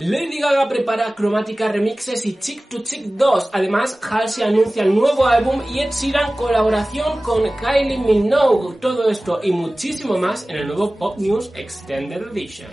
Lady Gaga prepara cromática remixes y Chick to Chick 2. Además, Halsey anuncia el nuevo álbum y Ed Sheeran colaboración con Kylie Minogue. Todo esto y muchísimo más en el nuevo Pop News Extended Edition.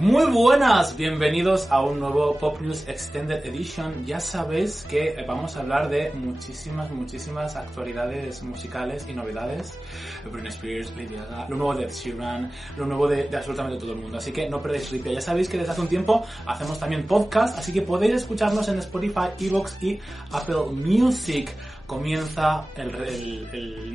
Muy buenas, bienvenidos a un nuevo Pop News Extended Edition. Ya sabéis que vamos a hablar de muchísimas, muchísimas actualidades musicales y novedades. Britney Spears, Lady Gaga, lo nuevo de Ed Sheeran, lo nuevo de, de absolutamente todo el mundo. Así que no perdáis ripia. Ya sabéis que desde hace un tiempo hacemos también podcast, así que podéis escucharnos en Spotify, Evox y Apple Music. Comienza el, el- el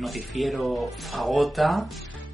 noticiero Fagota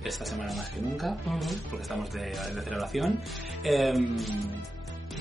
esta semana más que nunca, porque estamos de, de celebración. Em,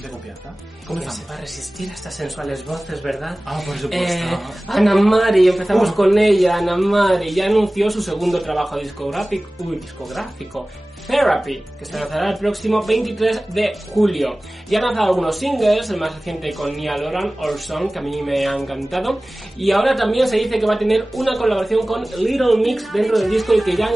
de confianza. ¿Cómo se Comenzamos. va a resistir a estas sensuales voces, verdad? Ah, por supuesto. Eh, Ana Mari, empezamos Uh. con ella. Ana Mari ya anunció su segundo trabajo discográfico, uy, discográfico, Therapy, que se lanzará el próximo 23 de julio. Ya ha lanzado algunos singles, el más reciente con Nia Loran, Orson, que a mí me ha encantado. Y ahora también se dice que va a tener una colaboración con Little Mix dentro del disco y que ya han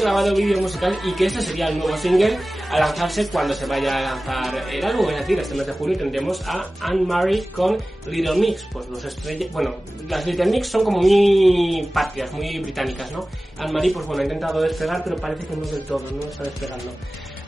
grabado vídeo musical y que ese sería el nuevo single a lanzarse cuando se vaya a lanzar el álbum. Es decir, este mes de julio tendremos a Anne Marie con Little Mix. Pues los estrellas, bueno, las Little Mix son como muy patrias, muy británicas, ¿no? Anne Marie, pues bueno, ha intentado despegar, pero parece que no del todo, no está despegando.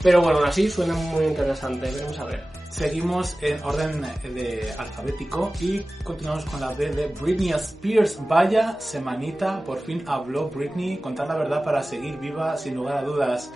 Pero bueno, así suena muy interesante, veremos a ver. Seguimos en orden de alfabético y continuamos con la B de Britney Spears. Vaya semanita, por fin habló Britney. Contar la verdad para seguir viva sin lugar a dudas.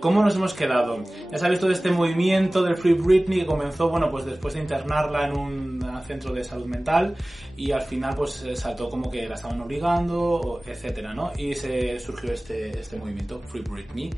¿Cómo nos hemos quedado? Ya sabéis todo este movimiento del Free Britney que comenzó, bueno, pues después de internarla en un centro de salud mental y al final pues eh, saltó como que la estaban obligando, etcétera, ¿no? Y se surgió este, este movimiento, Free Britney.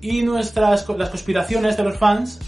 Y nuestras las conspiraciones de los fans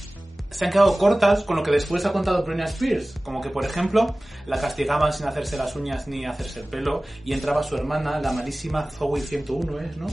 se han quedado cortas con lo que después ha contado Britney Spears. Como que, por ejemplo, la castigaban sin hacerse las uñas ni hacerse el pelo y entraba su hermana, la malísima Zoe 101, ¿es, no?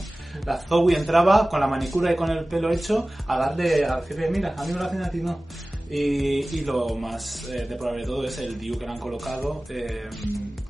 La Zoe entraba con la manicura y con el pelo hecho a darle, a decirle, mira, a mí me lo hacen a ti, no. Y, y lo más eh, deplorable de todo es el DIU que le han colocado eh,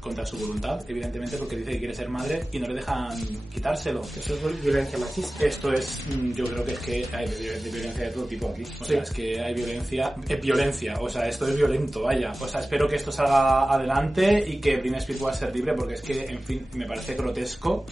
contra su voluntad, evidentemente porque dice que quiere ser madre y no le dejan quitárselo. Eso es violencia machista. Esto es, mm, yo creo que es que hay de, violencia de todo tipo aquí. O Sí. sea, es que hay violencia, es violencia, o sea, esto es violento, vaya. O sea, espero que esto salga adelante y que Britney Spears pueda ser libre porque es que, en fin, me parece grotesco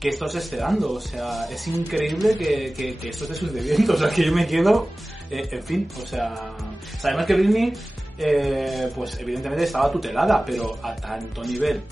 que esto se esté dando. O sea, es increíble que, que, que esto esté sucediendo. O sea, que yo me quedo, eh, en fin, o sea, sabemos que Britney, eh, pues evidentemente estaba tutelada, pero a tanto nivel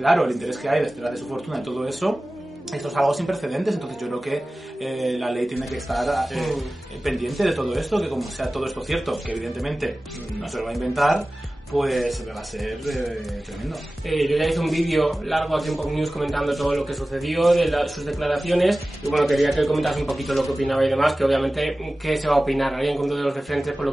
claro, el interés que hay detrás de su fortuna y todo eso, esto es algo sin precedentes, entonces yo creo que eh, la ley tiene que estar eh, pendiente de todo esto, que como sea todo esto cierto, que evidentemente no se lo va a inventar, pues va a ser eh, tremendo. Eh, yo ya hice un vídeo largo aquí en News comentando todo lo que sucedió, de la- sus declaraciones, y bueno, quería que comentase un poquito lo que opinaba y demás, que obviamente, ¿qué se va a opinar? Alguien con de los referentes, por lo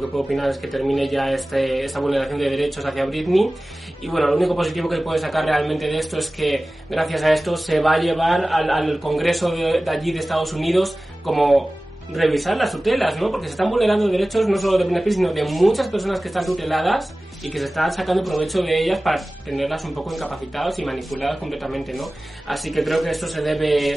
que puedo opinar es que termine ya este, esta vulneración de derechos hacia Britney, y bueno, lo único positivo que puede sacar realmente de esto es que gracias a esto se va a llevar al, al Congreso de, de allí de Estados Unidos como revisar las tutelas, ¿no? Porque se están vulnerando derechos no solo de Britney sino de muchas personas que están tuteladas y que se están sacando provecho de ellas para tenerlas un poco incapacitadas y manipuladas completamente, ¿no? Así que creo que esto se debe,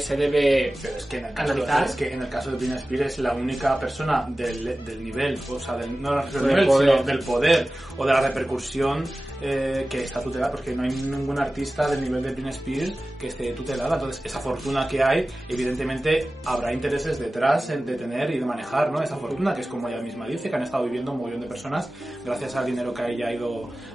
se debe Pero es que en el caso, analizar. es que en el caso de Britney Spears es la única persona del, del nivel, o sea, del, no del nivel, poder. sino del poder o de la repercusión eh, que está tutelada, porque no hay ningún artista del nivel de Britney Spears que esté tutelada. Entonces, esa fortuna que hay, evidentemente habrá intereses detrás de tener y de manejar, ¿no? Esa fortuna, que es como ella misma dice, que han estado viviendo un millón de personas gracias al dinero que ella ha ido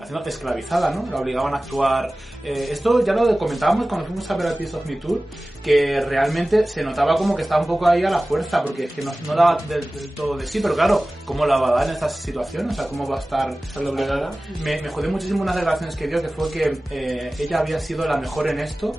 haciendo esclavizada, ¿no? La obligaban a actuar. eh, esto ya lo comentábamos cuando fuimos a ver el Piece of Me Tour, que realmente se notaba como que estaba un poco ahí a la fuerza, porque es que no, no daba del, del todo de sí, pero claro, ¿cómo la va a dar en esta situación? O sea, ¿cómo va a estar estando obligada. me, me jodió muchísimo unas declaraciones que dio que fue que eh, ella había sido la mejor en esto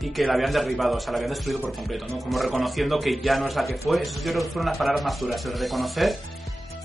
y que la habían derribado, o sea, la habían destruido por completo, ¿no? Como reconociendo que ya no es la que fue. Eso yo creo que fueron las palabras más duras, el reconocer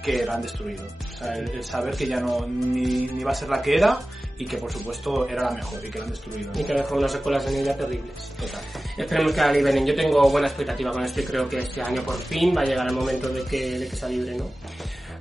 que la han destruido. O sea, el, el saber que ya no ni, ni va a ser la que era y que por supuesto era la mejor y que la han destruido. Y que dejó unas secuelas en ella terribles. Total. Esperemos que la liberen. Yo tengo buena expectativa con esto y creo que este año por fin va a llegar el momento de que, de que se libre, ¿no?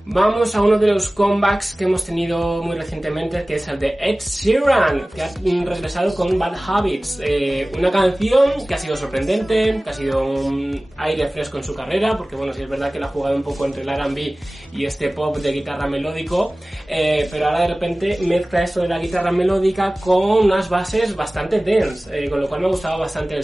Vamos a uno de los comebacks que hemos tenido muy recientemente, que es el de Ed Sheeran, que ha regresado con Bad Habits. Eh, una canción que ha sido sorprendente, que ha sido un aire fresco en su carrera, porque bueno, sí es verdad que la ha jugado un poco entre el R&B y este pop de guitarra melódico, eh, pero ahora de repente mezcla esto de la guitarra melódica con unas bases bastante dense, eh, con lo cual me ha gustado bastante el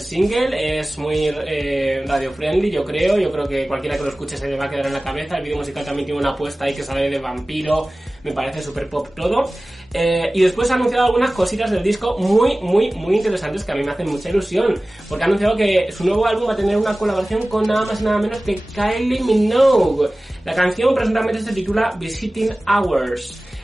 single, es muy eh, radio friendly, yo creo, yo creo que cualquiera que lo escuche se le va a quedar en la cabeza, el vídeo musical también tiene una apuesta ahí que sale de vampiro, me parece super pop todo. Eh, y después ha anunciado algunas cositas del disco muy, muy, muy interesantes que a mí me hacen mucha ilusión. Porque ha anunciado que su nuevo álbum va a tener una colaboración con nada más y nada menos que Kylie Minogue. La canción presuntamente se titula Visiting Hours.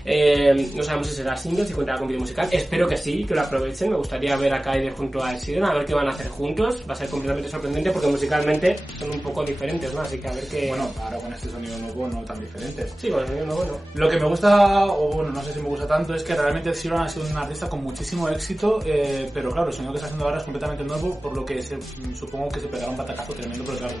Eh, no sabemos si será single, si contará con vídeo musical. Espero que sí, que lo aprovechen. Me gustaría ver a Kylie junto a Ed a ver qué van a hacer juntos. Va a ser completamente sorprendente porque musicalmente son un poco diferentes, ¿no? Así que a ver qué... Bueno, ahora con este sonido nuevo no tan diferentes. Sí, con el sonido nuevo no. Lo que me gusta, o bueno, no sé si me gusta tanto, es que realmente Ed Sheeran ha sido un artista con muchísimo éxito, eh, pero claro, el sonido que está haciendo ahora es completamente nuevo, por lo que se- supongo que se pegará un batacazo tremendo, pero claro, el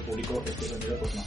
público este sonido pues no.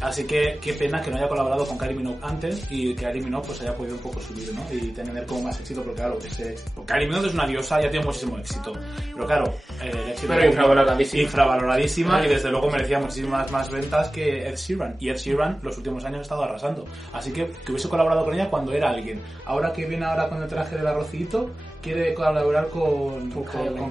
Así que qué pena que no haya colaborado con Kylie Minogue antes y que Kylie Minogue pues haya podido un poco subir, ¿no? Y tener como más éxito, porque claro, ese, Kylie Minogue es una diosa, ya tiene muchísimo éxito. Pero claro, eh, Ed Sheeran- Pero infravaloradísima. infravaloradísima y desde luego merecía muchísimas más ventas que Ed Sheeran. Y Ed Sheeran los últimos años ha estado arrasando. Así que que hubiese colaborado con ella cuando era alguien. Ahora que viene ahora con el traje del arrocito, quiere colaborar con, Con con, Kylie. con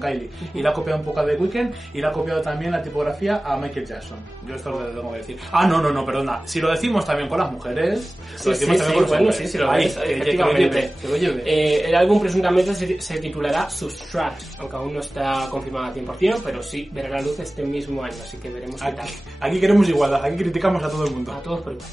Kylie. Y le ha copiado un poco a The Weeknd y le ha copiado también la tipografía a Michael Jackson. Yo esto lo tengo que decir. Ah, no, no, no, perdona. Si lo decimos también con las mujeres, Sí, lo decimos sí, también sí, con los sí, sí lo Ahí, ves, que- que lo efectivamente. lleve, que lo lleve. Eh, el álbum presuntamente se, se titulará Substract, aunque aún no está confirmado al 100%, pero sí verá la luz este mismo año, así que veremos qué tal. Aquí, aquí queremos igualdad, aquí criticamos a todo el mundo. A todos por igual.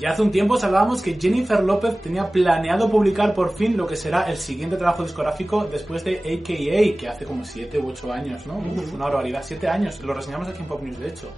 Y hace un tiempo os hablábamos que Jennifer López tenía planeado publicar por fin lo que será el siguiente trabajo discográfico después de AKA, que hace como 7 u 8 años, ¿no? Uf, una barbaridad, 7 años. Lo reseñamos aquí en Pop News, de hecho.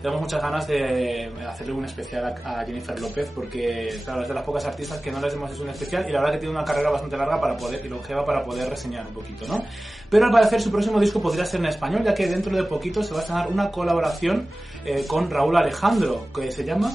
Tenemos muchas ganas de hacerle un especial a, a Jennifer López porque, claro, es de las pocas artistas que no les hemos hecho un especial y la verdad que tiene una carrera bastante larga para poder, y longeva para poder reseñar un poquito, ¿no? Pero al parecer su próximo disco podría ser en español, ya que dentro de poquito se va a estrenar una colaboración eh, con Raúl Alejandro, que se llama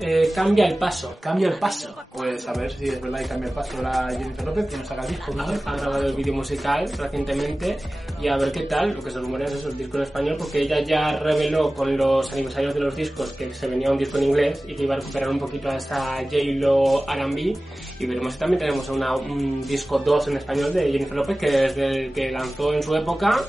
Eh, cambia el paso. Cambia el paso. Pues a ver si es verdad y cambia el paso la Jennifer López que nos saca el disco. ¿no? Ha, grabado el vídeo musical recientemente y a ver qué tal, lo que se rumorea es eso, el disco en español, porque ella ya reveló con los aniversarios de los discos que se venía un disco en inglés y que iba a recuperar un poquito a esa J-Lo R&B y veremos si también tenemos una- un disco 2 en español de Jennifer López que desde el que lanzó en su época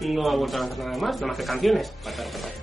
no ha vuelto a lanzar nada más, nada más que canciones.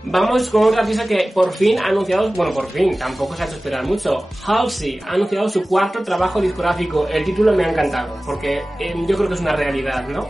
Vamos con otra artista que por fin ha anunciado, bueno, por fin, tampoco se ha hecho esperar mucho. Halsey ha anunciado su cuarto trabajo discográfico. El título me ha encantado, porque eh, yo creo que es una realidad, ¿no?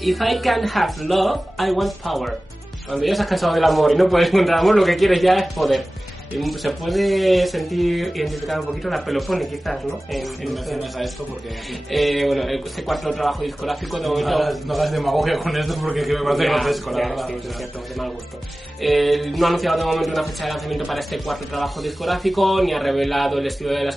If I can't have love, I want power. Cuando ya estás cansado del amor y no puedes encontrar amor, lo que quieres ya es poder. Y Se puede sentir identificar un poquito la pelopone, quizás, ¿no? En, No en- menciones a esto porque eh, bueno, este cuarto trabajo discográfico de no momento hagas, no hagas demagogia con esto porque es que me parece ya, grotesco, la ya, verdad. sí, es cierto, de mal gusto. Eh, no ha anunciado de momento una fecha de lanzamiento para este cuarto trabajo discográfico, ni ha revelado el estilo de las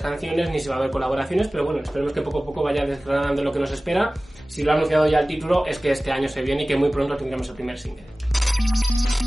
canciones, ni si va a haber colaboraciones, pero bueno, esperemos que poco a poco vaya desgranando lo que nos espera. Si lo ha anunciado ya el título, es que este año se viene y que muy pronto tendremos el primer single.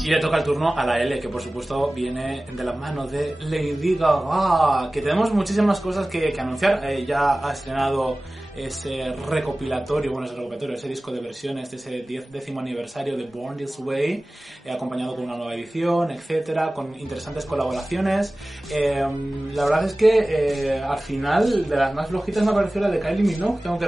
Y le toca el turno a la L, que por supuesto viene de las manos de Lady Gaga, que tenemos muchísimas cosas que, que anunciar. Eh, ya ha estrenado ese recopilatorio, bueno, ese recopilatorio, ese disco de versiones de ese 10 décimo aniversario de Born This Way, eh, acompañado con una nueva edición, etcétera, con interesantes colaboraciones. Eh, la verdad es que eh, al final, de las más flojitas me ha parecido la de Kylie Minogue, tengo que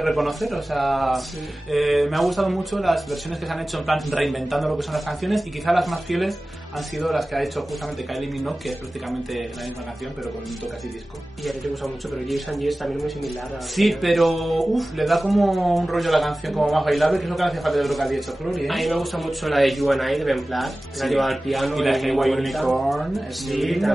reconocer, o sea, eh, me ha gustado mucho las versiones que se han hecho en plan reinventando lo que son las canciones y quizá las más fieles han sido las que ha hecho justamente Kylie Minogue, que es prácticamente la misma canción pero con un toque así disco. Y a ti te gusta mucho, pero Jason and Yes también muy similar a... Sí, pero uff, le da como un rollo a la canción como más bailable, que es lo que le hace falta de lo que ha dicho Flori, ¿eh? A mí me gusta mucho la de You and I de Ben Platt, que la Sí. lleva al piano. y la de. Unicorn, es Sí, linda.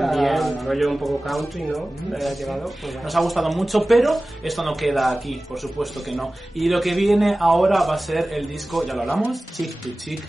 también, rollo un poco country, ¿no? La ha llevado. pues. Nos ha gustado mucho, pero esto no queda aquí, por supuesto que no. Y lo que viene ahora va a ser el disco, ya lo hablamos, Chick to Chick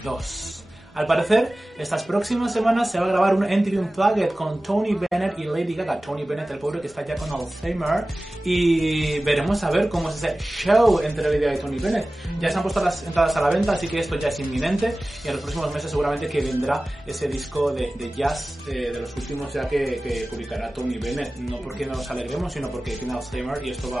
2. Al parecer, estas próximas semanas se va a grabar un Entry Unplugged con Tony Bennett y Lady Gaga. Tony Bennett, el pobre que está ya con Alzheimer. Y veremos a ver cómo es ese show entre Lady Gaga y Tony Bennett. Ya se han puesto las entradas a la venta, así que esto ya es inminente. Y en los próximos meses seguramente que vendrá ese disco de, de jazz eh, de los últimos ya que, que publicará Tony Bennett. No porque nos alegremos, sino porque tiene Alzheimer y esto va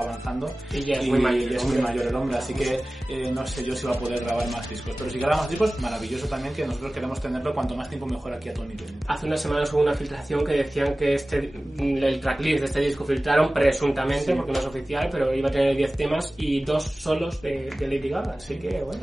avanzando. Y ya es muy mayor, es muy mayor el hombre, así que eh, no sé yo si va a poder grabar más discos. Pero si graba más discos, maravilloso también que nosotros queremos tenerlo cuanto más tiempo mejor aquí a Tony Bennett. Hace unas semanas hubo una filtración que decían que este el tracklist de este disco filtraron presuntamente, Sí. porque no es oficial, pero iba a tener 10 temas y dos solos de, de Lady Gaga, así que bueno.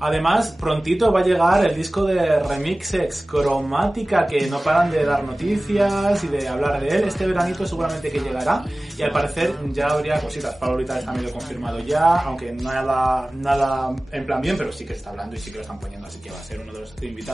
Además, prontito va a llegar el disco de remixes cromática que no paran de dar noticias y de hablar de él. Este veranito seguramente que llegará y al parecer ya habría cositas. Pablo ahorita está medio confirmado ya, aunque nada, nada en plan bien, pero sí que está hablando y sí que lo están poniendo, así que va a ser uno de los invitados.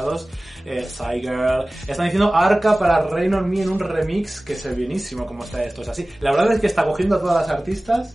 Eh, Girl. Están diciendo Arca para Rain on Me en un remix que es bienísimo como está esto. Es así. La verdad es que está cogiendo a todas las artistas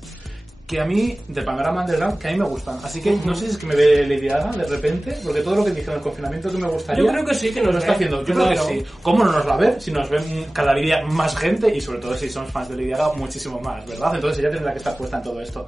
que a mí, del panorama underground, que a mí me gustan. Así que no sé si es que me ve Lady Gaga de repente, porque todo lo que dije en el confinamiento que me gustaría... Yo creo que sí, que nos lo está haciendo. Yo Yo creo que sí. ¿Cómo no nos va a ver? Si nos ven cada día más gente y sobre todo si somos fans de Lady Gaga, muchísimo más, ¿verdad? Entonces ella tendrá que estar puesta en todo esto.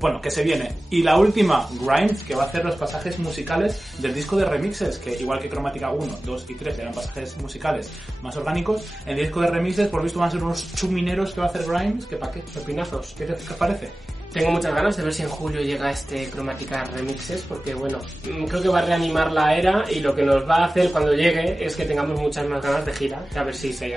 Bueno, que se viene. Y la última, Grimes, que va a hacer los pasajes musicales del disco de remixes, que igual que Cromática 1, 2 y 3 eran pasajes musicales más orgánicos, el disco de remixes por visto van a ser unos chumineros que va a hacer Grimes, que pa' qué. Pepinazos. ¿Qué te parece? Tengo muchas ganas de ver si en julio llega este Chromatica Remixes, porque bueno, mm, creo que va a reanimar la era y lo que nos va a hacer cuando llegue es que tengamos muchas más ganas de gira, que a ver si se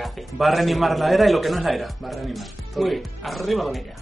hace. Va a reanimar la era y lo que no es la era, va a reanimar. Muy bien, arriba con ella.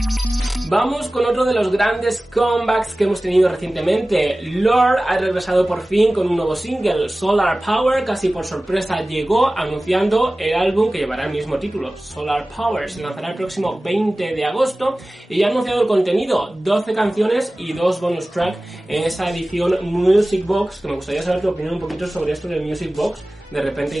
Vamos con otro de los grandes comebacks que hemos tenido recientemente. Lord ha regresado por fin con un nuevo single, Solar Power, casi por sorpresa llegó anunciando el álbum que llevará el mismo título, Solar Power. Se lanzará el próximo 20 de agosto y ya ha anunciado el contenido, 12 canciones y dos bonus track en esa edición Music Box, que me gustaría saber tu opinión un poquito sobre esto del Music Box. De repente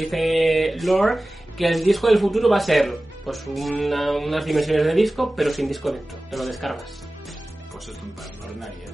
dice Lord que el disco del futuro va a ser pues una- unas dimensiones de disco, pero sin disco dentro, te lo descargas. Pues es un ordinario.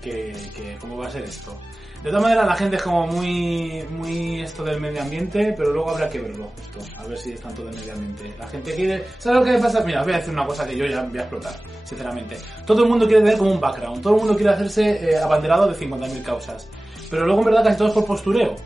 Que, que, ¿Cómo va a ser esto? De todas maneras, la gente es como muy, muy esto del medio ambiente, pero luego habrá que verlo esto, a ver si es tanto del medio ambiente. La gente quiere... ¿Sabes lo que pasa? Mira, os voy a decir una cosa que yo ya voy a explotar, sinceramente. Todo el mundo quiere ver como un background, todo el mundo quiere hacerse eh, abanderado de 50.000 causas. Pero luego en verdad casi todo es por postureo.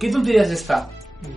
¿Qué tontería es esta?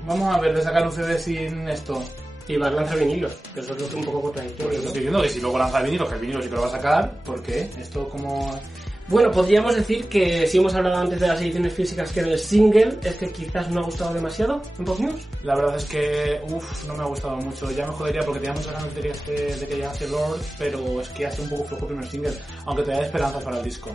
Vamos a ver, de sacar un CD sin esto. Y va a lanzar vinilos, que eso es lo que un poco contradictorio. eso ¿no? estoy diciendo que si luego lanza el vinilo, que el vinilo sí que lo va a sacar, ¿por qué? Esto como... Bueno, podríamos decir que si hemos hablado antes de las ediciones físicas que del single, es que quizás no ha gustado demasiado en Pop News. La verdad es que, uff, no me ha gustado mucho. Ya me jodería porque tenía muchas ganas de que, este- de que llegase Lord, pero es que hace un poco flojo el primer single, aunque te da esperanzas para el disco.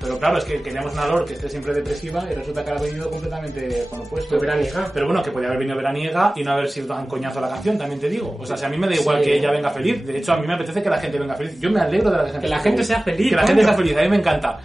Pero claro, es que queríamos una Lord que esté siempre depresiva y resulta que ha venido completamente con lo opuesto. Pues veraniega. Pero bueno, que podía haber venido veraniega y no haber sido tan coñazo la canción, también te digo. O sea, si a mí me da igual Sí. que ella venga feliz, de hecho a mí me apetece que la gente venga feliz. Yo me alegro de la gente Que la gente sea feliz, Que la gente sea feliz, a mí me encanta.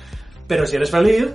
Pero si eres feliz,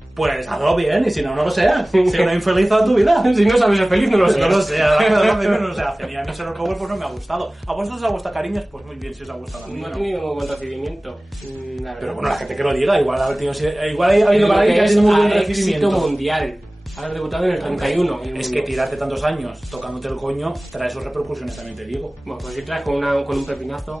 pues hazlo bien y si no, no lo seas. Sé una infeliz toda tu vida. si no sabes ser feliz, no lo sé. no lo sé, a la verdad no se hace. Y a mí Solar Power pues no me ha gustado. ¿A vosotros os ha gustado cariños? Pues muy bien, si os ha gustado a mí. No ha tenido buen recibimiento. mm, Pero bueno, la gente que lo diga, igual ha habido, igual ha habido para que que ha es tenido muy buen recibimiento. mundial. Has debutado en el 31. en el Es que tirarte tantos años tocándote el coño trae sus repercusiones también, te digo. Bueno, pues si traes con, una, con un pepinazo,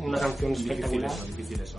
una canción Difícil espectacular. eso, difícil eso.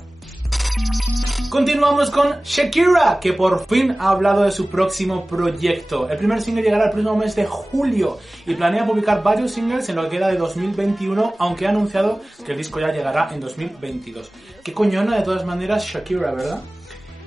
Continuamos con Shakira, que por fin ha hablado de su próximo proyecto. El primer single llegará el próximo mes de julio y planea publicar varios singles en lo que queda de 2021, aunque ha anunciado que el disco ya llegará en 2022. Qué coñona de todas maneras Shakira, ¿verdad?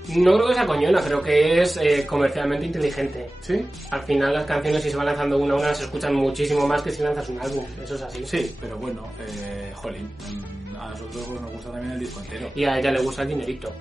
No creo que sea coñona, creo que es eh, comercialmente inteligente. Sí. Al final las canciones si se van lanzando una a una se escuchan muchísimo más que si lanzas un álbum. Eso es así. Sí, pero bueno, eh, jolín, mm, a nosotros pues, nos gusta también el disco entero. Y a ella le gusta el dinerito.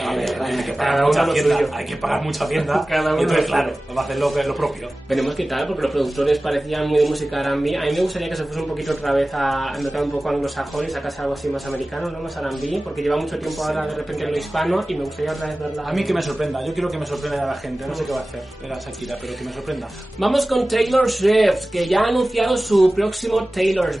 A ver, hay que pagar mucha hacienda, suyo. hay que pagar mucha hacienda. Cada uno entonces, claro, va a hacer lo, lo propio. Veremos qué tal, porque los productores parecían muy de música R&B. A mí me gustaría que se fuese un poquito otra vez a al mercado un poco anglosajón y sacase algo así más americano, no más R&B, porque lleva mucho tiempo ahora de repente en lo hispano y me gustaría otra vez verla. A mí que me sorprenda, yo quiero que me sorprenda a la gente, no sé qué va a hacer la Shakira, pero que me sorprenda. Vamos con Taylor Swift, que ya ha anunciado su próximo Taylor's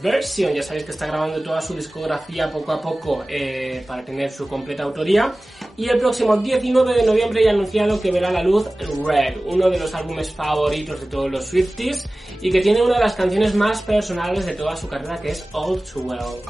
Version. Ya sabéis que está grabando toda su discografía poco a poco eh, para tener su completa autoría. Y el próximo 19 de noviembre ya ha anunciado que verá la luz Red, uno de los álbumes favoritos de todos los Swifties y que tiene una de las canciones más personales de toda su carrera que es All Too Well.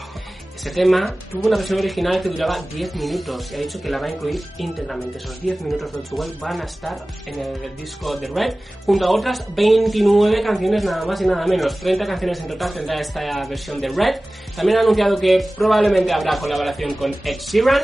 Ese tema tuvo una versión original que duraba 10 minutos y ha dicho que la va a incluir íntegramente. Esos 10 minutos de All Too Well van a estar en el disco de Red junto a otras 29 canciones nada más y nada menos. 30 canciones en total tendrá esta versión de Red. También ha anunciado que probablemente habrá colaboración con Ed Sheeran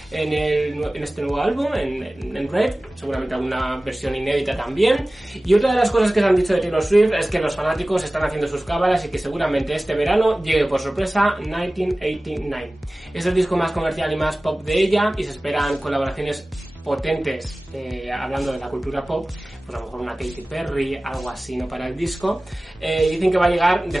en, el, en este nuevo álbum, en, en, Red, seguramente alguna versión inédita también. Y otra de las cosas que se han dicho de Taylor Swift es que los fanáticos están haciendo sus cábalas y que seguramente este verano llegue por sorpresa 1989. Es el disco más comercial y más pop de ella y se esperan colaboraciones potentes eh, hablando de la cultura pop, pues a lo mejor una Katy Perry, algo así, ¿no? Para el disco. Eh, dicen que va a llegar de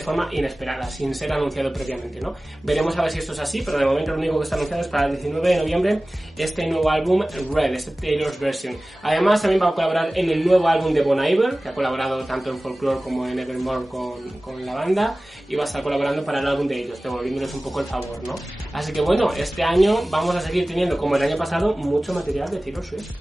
forma inesperada, sin ser anunciado previamente, ¿no? Veremos a ver si esto es así, pero de momento lo único que está anunciado es para el 19 de noviembre este nuevo álbum Red, este Taylor's Version. Además también va a colaborar en el nuevo álbum de Bon Iver, que ha colaborado tanto en Folklore como en Evermore con, con la banda, y va a estar colaborando para el álbum de ellos, devolviéndoles un poco el favor, ¿no? Así que bueno, este año vamos a seguir teniendo, como el año pasado, mucho material de Taylor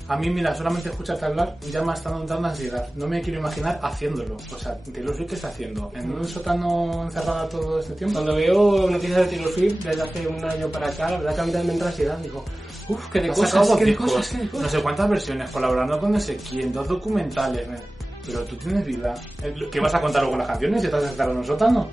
A mí, mira, solamente escucharte hablar ya me está dando ansiedad. No me quiero imaginar haciéndolo. O sea, Taylor Swift, ¿qué está haciendo? ¿En un sótano encerrada todo este tiempo? Cuando veo noticias de Taylor Swift desde hace un año para acá, la verdad que a mí también me entra ansiedad. Digo, uff, qué de cosas, qué de discos, cosas, qué de cosas. No sé cuántas versiones, colaborando con no sé quién, dos documentales. ¿eh? Pero tú tienes vida. Eh, ¿Qué vas a contar luego con las canciones si estás encerrado en un sótano?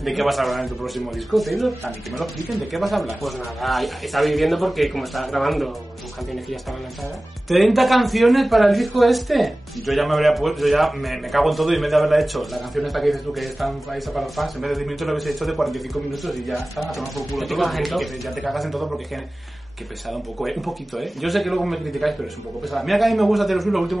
¿De qué vas a hablar en tu próximo disco, Taylor? A mí que me lo expliquen, ¿de qué vas a hablar? Pues nada, está viviendo porque como estaba grabando sus canciones que ya estaban lanzadas. 30 canciones para el disco este. Yo ya me habría puesto, yo ya me, me cago en todo y en vez de haberla hecho, la canción esta que dices tú que es tan paisa para los fans, en vez de 10 minutos lo hubiese hecho de 45 minutos y ya está, a tomar por culo todo, ya te cagas en todo porque es que, que pesada un poco, ¿eh? Un poquito, ¿eh? Yo sé que luego me criticáis, pero es un poco pesada. Mira que a mí me gusta Taylor Swift lo último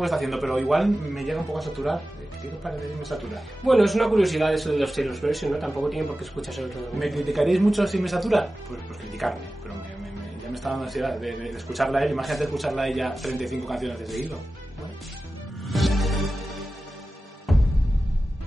que está haciendo, pero igual me llega un poco a saturar. ¿Qué os parece que me satura? Bueno, es una curiosidad eso de los Taylor's Version, ¿no? Tampoco tienen por qué escuchárselo todo. el mundo. ¿Me criticaréis mucho si me satura? Pues, pues criticarme, pero me, me- me- ya me está dando ansiedad de, de- de escucharla a él. Imagínate escucharla a ella 35 canciones de seguido.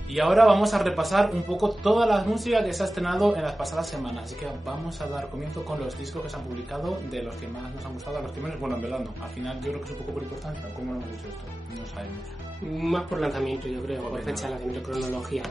Y ahora vamos a repasar un poco toda la música que se ha estrenado en las pasadas semanas. Así que vamos a dar comienzo con los discos que se han publicado, de los que más nos han gustado a los que menos. Bueno, en verdad no. Al final yo creo que es un poco por importancia. ¿Cómo lo hemos hecho esto? No sabemos. Más por lanzamiento, yo creo, por fecha de lanzamiento, cronología.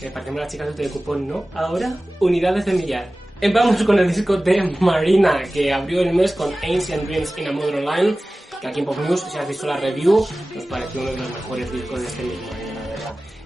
Eh, parecemos las chicas de cupón, ¿no? Ahora, unidades de millar. Eh, Vamos con el disco de Marina, que abrió el mes con Ancient Dreams in a Modern Line, que aquí en Pop News, si has visto la review, nos pareció uno de los mejores discos de este mismo año.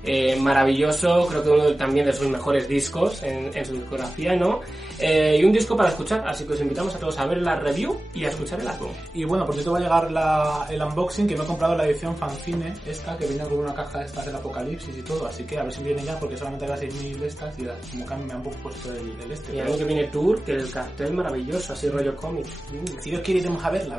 Eh, maravilloso, creo que uno de- también de sus mejores discos en, en su discografía, ¿no? Eh, y un disco para escuchar, así que os invitamos a todos a ver la review y a escuchar el álbum. Y bueno, por cierto va a llegar la- el unboxing, que me he comprado la edición fanzine, esta, que viene con una caja esta del apocalipsis y todo, así que a ver si viene ya, porque solamente hay 6.000 de estas y las, como que me han puesto el, el este. Y año que viene tour, que el cartel maravilloso, así rollo cómic. Mm. Si Dios quiere iremos a verla, a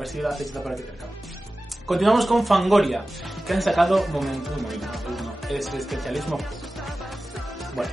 ver si la fechita por aquí cerca. Continuamos con Fangoria, que han sacado momento, un momento, no, es especialismo. Bueno,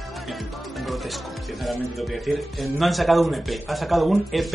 grotesco, sinceramente tengo que decir. Eh, No han sacado un EP, han sacado un EP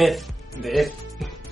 de EP.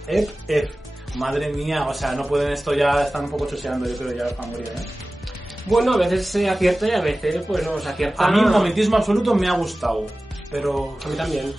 EP, EP. Madre mía, o sea, no pueden esto ya, están un poco choseando, yo creo ya Fangoria, ¿eh? Bueno, a veces se acierta y a veces pues no se acierta. A mí el momentismo absoluto me ha gustado, pero... A mí también.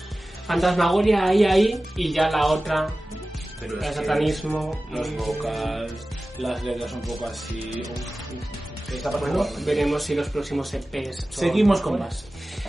Fantasmagoria ahí, ahí, y ya la otra, pero el que satanismo. Los vocals, las letras un poco así... Bueno, veremos si los próximos EPs. son Seguimos con más.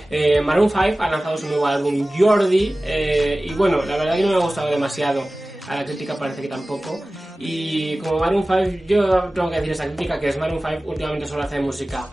Eh, Maroon 5 ha lanzado su nuevo álbum Jordi eh, y bueno, la verdad que no me ha gustado demasiado. A la crítica parece que tampoco. Y como Maroon 5, yo tengo que decir esa crítica que es Maroon 5 últimamente solo hace música.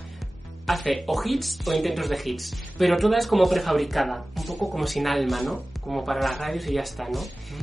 Hace o hits o intentos de hits, pero toda es como prefabricada, un poco como sin alma, ¿no? Como para las radios y ya está, ¿no?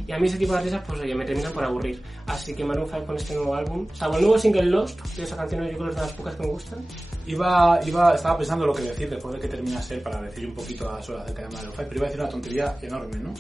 Y a mí ese tipo de artistas, pues oye, me terminan por aburrir. Así que Maroon 5 con este nuevo álbum, salvo el nuevo single Lost, que esa canción yo creo que es de las pocas que me gustan. Iba, iba, estaba pensando lo que decir después de que terminase para decir un poquito a solas acerca de Maroon 5, pero iba a decir una tontería enorme, ¿no?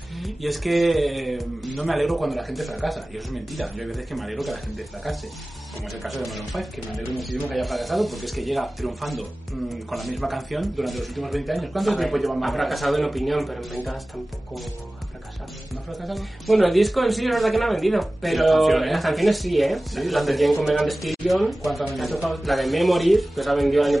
Y es que eh, no me alegro cuando la gente fracasa, y eso es mentira. Yo hay veces que me alegro que la gente fracase. Como es el caso de Maroon 5, que me alegro muchísimo que haya fracasado, porque es que llega triunfando mm, con la misma canción durante los últimos 20 años. ¿Cuánto A ver, tiempo lleva ha Maroon 5? fracasado en opinión, pero en ventas tampoco ha fracasado. ¿No ha fracasado? Bueno, el disco en sí es verdad que no ha vendido, pero las canciones. las canciones sí, ¿eh? Sí, las de con Megan Thee Stallion. ¿Cuánto ha vendido? La de Memories, que se ha vendido el año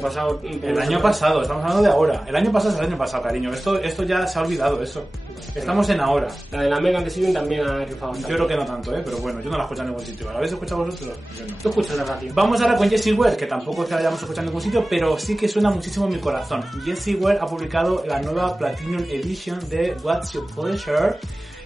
pasado. El año pasado, estamos hablando de ahora. El año pasado es el año pasado, cariño. Esto, esto ya se ha olvidado, eso. Estamos en ahora. La de la Megan Thee Stallion también ha rifado. Yo creo que no tanto, ¿eh? Pero bueno, yo no la escucho en ningún sitio. ¿La habéis escuchado vosotros? Yo no. Tú escuchas la radio. Vamos ahora con Jessie Ware, que tampoco es que la hayamos escuchado en ningún sitio, pero sí que suena muchísimo en mi corazón. Jessie Ware ha publicado la nueva Platinum Edition de What's Your Pleasure.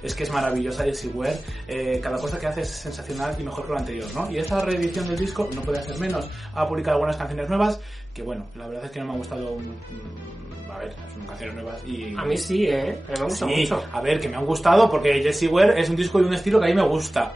Es que es maravillosa Jessie Ware. Eh, cada cosa que hace es sensacional y mejor que lo anterior, ¿no? Y esta reedición del disco no puede hacer menos. Ha publicado algunas canciones nuevas que, bueno, la verdad es que no me ha gustado. mm, A ver, son canciones nuevas y. A mí sí, ¿eh? A mí me gusta Sí, mucho. a ver, que me han gustado porque Jessie Ware es un disco de un estilo que a mí me gusta.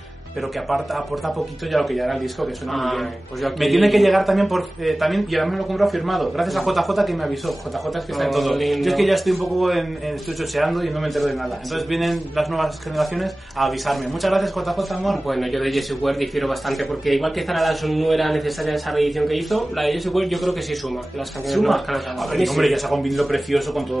Pero que aparta, aporta poquito ya lo que ya era el disco, que suena Ah, muy bien. pues aquí- Me tiene que llegar también por eh, también y además me lo compro firmado. Gracias a JJ que me avisó. JJ es que está en Oh, todo. lindo. Yo es que ya estoy un poco en, en- estoy chocheando y no me entero de nada. Entonces vienen las nuevas generaciones a avisarme. Muchas gracias JJ amor. Bueno, yo de Jessie Ware difiero bastante porque igual que Zara Larson no era necesaria esa reedición que hizo, la de Jessie Ware yo creo que sí suma. Las canciones Suma. que. A ver, mí hombre, sí. ya sacó un vinilo precioso con todo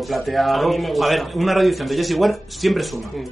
plateado. A ver, una reedición de Jessie Ware siempre suma. Mm.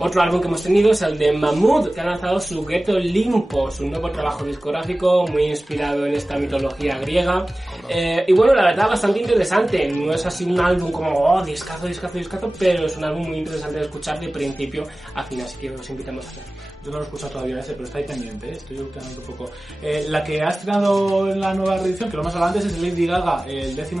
Otro álbum que hemos tenido es el de Mahmood, que ha lanzado su Ghetto Limpo, su nuevo trabajo discográfico muy inspirado en esta mitología griega. Eh, y bueno, la verdad, bastante interesante. No es así un álbum como, oh, discazo, discazo, discazo, pero es un álbum muy interesante de escuchar de principio a fin, así que os invitamos a hacerlo. Yo no lo he escuchado todavía ese, pero está ahí pendiente, ¿eh? estoy ultimando un poco. Eh, la que ha estrenado en la nueva reedición, que lo hablado antes, es Lady Gaga, el décimo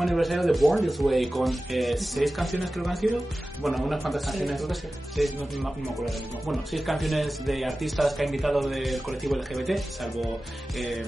aniversario de Born This Way, con eh, seis canciones creo que han sido. Bueno, unas cuantas canciones. creo que sí. Seis, no- no me acuerdo ahora mismo. Bueno, seis canciones de artistas que ha invitado del colectivo LGBT, salvo eh,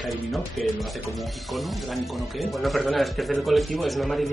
Kylie Minogue, que lo hace como icono, gran icono que es. Bueno, perdona, es que es del colectivo, es una. Bueno.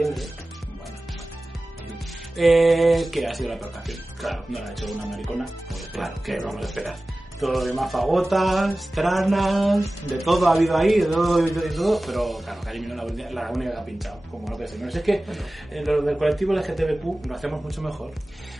Eh, que ha sido la peor canción. Claro, no la ha hecho una maricona. Pues claro, que vamos a esperar. Todo lo demás fagotas, tranas, de todo ha habido ahí, de todo, de todo, de todo, pero claro, Karim no la, la única que ha pinchado, como lo que. No sé, es que eh, lo del colectivo LGTBQ lo hacemos mucho mejor.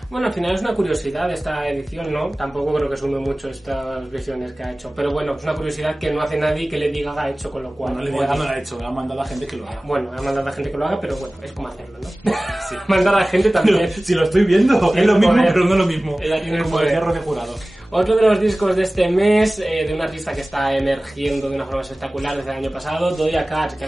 Bueno, al final es una curiosidad esta edición, ¿no? Tampoco creo que sume mucho estas versiones que ha hecho. Pero bueno, es una curiosidad que no hace nadie que le diga ha hecho, con lo cual... Bueno, le bueno, diga no la ha hecho, le ha mandado a la gente que lo haga. Bueno, ha mandado a la gente que lo haga, pero bueno, es como hacerlo, ¿no? Mandar a la gente también. Si lo estoy viendo, es lo mismo, Joder. pero no lo mismo. Ella tiene el poder. de jurado. Otro de los discos de este mes, eh, de un artista que está emergiendo de una forma espectacular desde el año pasado, Doja Cat, que ha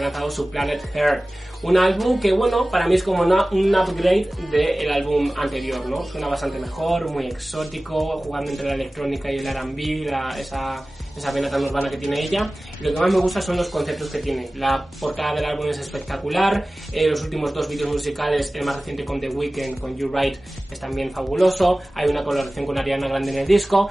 lanzado su Planet Hair. Un álbum que, bueno, para mí es como un upgrade del álbum anterior, ¿no? Suena bastante mejor, muy exótico, jugando entre la electrónica y el R&B, esa, esa vena tan urbana que tiene ella. Y lo que más me gusta son los conceptos que tiene. La portada del álbum es espectacular, eh, los últimos dos vídeos musicales, el más reciente con The Weeknd, con You Right, es también fabuloso. Hay una colaboración con Ariana Grande en el disco,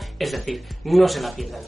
es decir, no se la pierdan.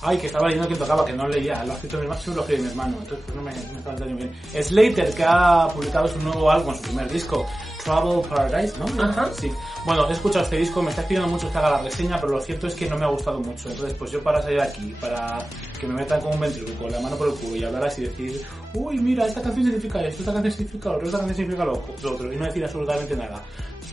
Ay, que estaba leyendo quién tocaba, que no leía. Lo ha escrito mi hermano, sí, lo escribe mi hermano. Entonces, pues no me, me entendiendo bien. Slater, que ha publicado su nuevo álbum, su primer disco, Trouble Paradise, ¿no? Ajá. Sí. Bueno, he escuchado este disco, me está pidiendo mucho que haga la reseña, pero lo cierto es que no me ha gustado mucho. Entonces, pues yo para salir aquí, para que me metan con un ventríloco, con la mano por el culo y hablar así y decir, uy, mira, esta canción significa esto, esta canción significa lo otro, esta canción significa lo otro, y no decir absolutamente nada.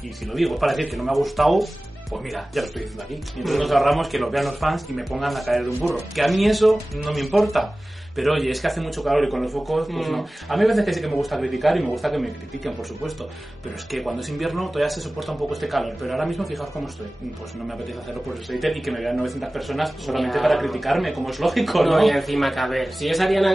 Y si lo digo es para decir que no me ha gustado, pues mira, ya lo estoy diciendo aquí. Y entonces nos ahorramos que lo vean los fans y me pongan a caer de un burro. Que a mí eso no me importa. Pero oye, es que hace mucho calor y con los focos, pues Mm. no. A mí a veces que sí que me gusta criticar y me gusta que me critiquen, por supuesto. Pero es que cuando es invierno todavía se soporta un poco este calor. Pero ahora mismo fijaos cómo estoy. Pues no me apetece hacerlo por el Slater y que me vean 900 personas solamente Ya. para criticarme, como es lógico, ¿no? No, y encima que a ver, si es Ariana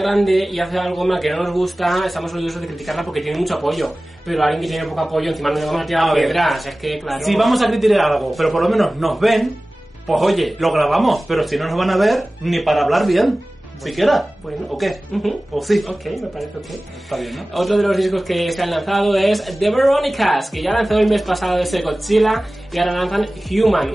Grande y hace algo mal que no nos gusta, estamos orgullosos de criticarla porque tiene mucho apoyo. Pero alguien que tiene poco apoyo, encima no le vamos a tirar piedras, es que claro. Si vamos a criticar algo, pero por lo menos nos ven, pues oye, lo grabamos. Pero si no nos van a ver, ni para hablar bien. Siquiera. bueno. ¿O qué? Ujú. ¿O sí? Ok, me parece ok. Está bien, ¿no? Otro de los discos que se han lanzado es The Veronicas, que ya lanzó el mes pasado ese Godzilla y ahora lanzan Human,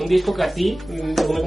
un disco que a ti, mm, como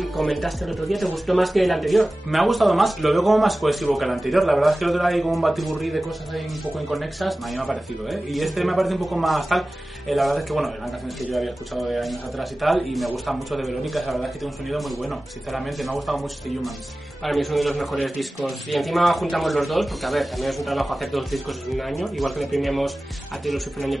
comentaste, el otro día, te gustó más que el anterior. Me ha gustado más, lo veo como más cohesivo que el anterior. La verdad es que el otro ahí como un batiburrí de cosas ahí un poco inconexas. A mí me ha parecido, ¿eh? Y este me parece un poco más tal. Eh, la verdad es que, bueno, eran canciones que yo había escuchado de años atrás y tal. Y me gusta mucho de Verónica. La verdad es que tiene un sonido muy bueno. Sinceramente, me ha gustado mucho este Humans. Para mí es uno de los mejores discos. Y encima juntamos los dos, porque a ver, también es un trabajo hacer dos discos en un año, igual que le premiamos a Taylor Swift el año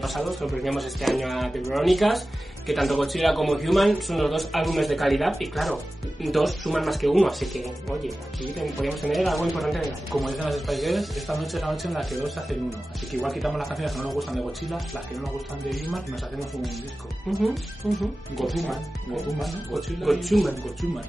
pasado, se lo premiamos este año a The Veronicas, que tanto Godzilla como Human son los dos álbumes de calidad, y claro, dos suman más que uno, así que, oye, aquí podríamos tener algo importante en el álbum. Como dicen las Spice Girls, esta noche es la noche en la que dos hacen uno. Así que igual quitamos las canciones que no nos gustan de Godzilla, las que no nos gustan de Human y nos hacemos un disco. Ujú, ujú. Gotuman, Gotuman, ¿no? Godzilla. Gochuman. Gochuman.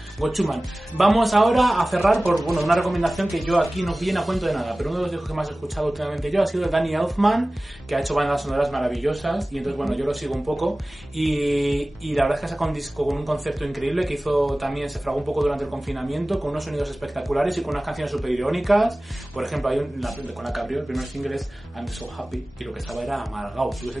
Gochuman. Vamos ahora a cerrar por bueno, una recomendación que yo aquí no viene a cuento de nada, pero uno de los discos que más he escuchado últimamente yo ha sido Danny Elfman, que ha hecho bandas sonoras maravillosas, y entonces bueno, yo lo sigo un poco, y, y la verdad es que saca un disco con un concepto increíble que hizo también, se fragó un poco durante el confinamiento, con unos sonidos espectaculares y con unas canciones súper irónicas. Por ejemplo, hay un, la, con la que el primer single es I'm So Happy, y lo que estaba era amargado. Tuve ese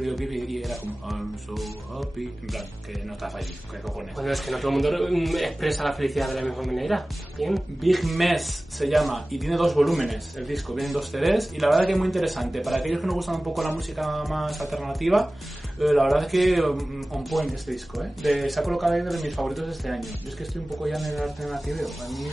videoclip y, era como I'm So Happy, en plan, que no estaba ahí, ¿qué cojones? Bueno, es que no todo el mundo mm, expresa la felicidad de la misma manera. También. Big Mess se llama y tiene dos volúmenes el disco, vienen dos CDs y la verdad que es muy interesante. Para aquellos que nos gustan un poco la música más alternativa, eh, la verdad es que mm, on point este disco, ¿eh? De, se ha colocado de mis favoritos de este año. Yo es que estoy un poco ya en el alternativo. A mí,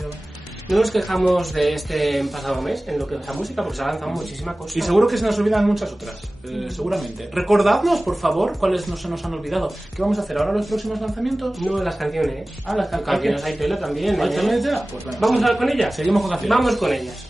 No nos quejamos de este pasado mes en lo que es la música, porque se ha lanzado muchísima cosa. y seguro que se nos olvidan muchas otras, eh, seguramente. Recordadnos, por favor, cuáles no se nos han olvidado. ¿Qué vamos a hacer ahora los próximos lanzamientos? No, las canciones. Ah, las can- Canciones hay tela también. ¿Hay ¿eh? ya? Pues venga. ¿Vamos a ver con ellas? Seguimos con canciones. Vamos con ellas.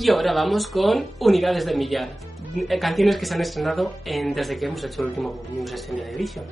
Y ahora vamos con Unidades de Millar. Eh, Canciones que se han estrenado en- desde que hemos hecho el último News Extended Edition.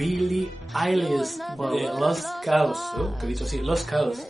Billie Eilish de Lost Cause, ¿eh? que he dicho así, Lost Cause.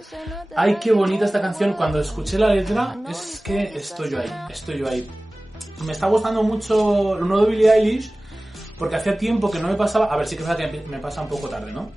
Ay, qué bonita esta canción. Cuando escuché la letra, es que estoy yo ahí, estoy yo ahí. Me está gustando mucho lo nuevo de Billie Eilish, porque hacía tiempo que no me pasaba. A ver, sí que es verdad que me pasa un poco tarde, ¿no?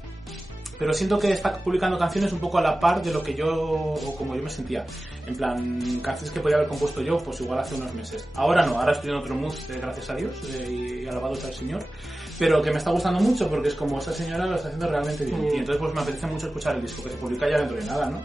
Pero siento que está publicando canciones un poco a la par de lo que yo, o como yo me sentía. En plan, canciones que podía haber compuesto yo, pues igual hace unos meses. Ahora no, ahora estoy en otro mood, eh, gracias a Dios, eh, y alabado sea el Señor. Pero que me está gustando mucho porque es como esa señora lo está haciendo realmente bien. Mm. Y entonces pues me apetece mucho escuchar el disco, que se publica ya dentro de nada, ¿no?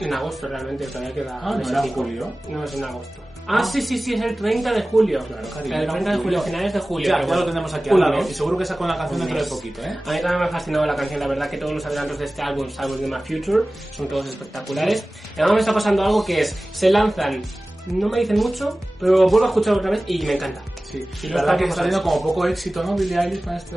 En agosto realmente, todavía queda... Ah, no era julio. No, es en agosto. Ah, sí, sí, sí, es el 30 de julio. Claro, cariño, El era 30 de julio. finales de julio. Ya, ya lo tenemos aquí al lado. Y seguro que saco la canción dentro de poquito, ¿eh? A mí también me ha fascinado la canción, la verdad que todos los adelantos de este álbum, salvo el de My Future, son todos espectaculares. Y además me está pasando algo que es, se lanzan, no me dicen mucho, pero vuelvo a escuchar otra vez y me encanta. Sí, Y la verdad que está teniendo como poco éxito, ¿no? Billie Eilish con esta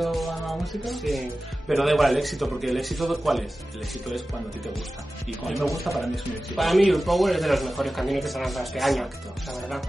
nueva música. Sí. Pero da igual el éxito, porque el éxito, ¿cuál es? El éxito es cuando a ti te gusta. Y cuando a mí me gusta, para mí es un éxito. Para mí, Power es de las mejores canciones que se han lanzado este año, la verdad.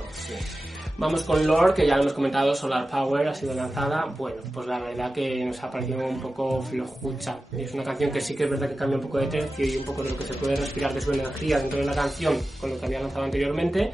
Vamos con Lord, que ya lo hemos comentado, Solar Power ha sido lanzada. Bueno, pues la verdad que nos ha parecido un poco flojucha. Es una canción que sí que es verdad que cambia un poco de tercio y un poco de lo que se puede respirar de su energía dentro de la canción con lo que había lanzado anteriormente.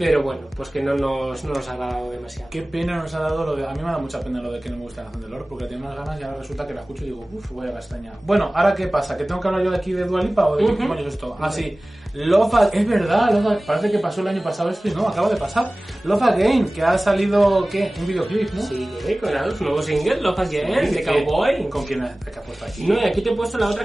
Pero bueno, pues que no nos, no nos ha agradado demasiado. Qué pena nos ha dado lo de... A mí me da mucha pena lo de que no me gusta la canción de Lord, porque tengo unas ganas y ahora resulta que la escucho y digo, uff, voy a castaña. Bueno, ¿ahora qué pasa? ¿Que tengo que hablar yo de aquí de Dualipa o de qué Ujú. coño es esto? Ah, sí. Love Es verdad, Love parece que pasó el año pasado esto y no, acaba de pasar. Love Again, que ha salido, ¿qué? Un videoclip, ¿no? Sí, con el nuevo single, Love Again, de ¿Qué- Cowboy. ¿Con quién ha, qué ha puesto aquí? No, y aquí te he puesto la otra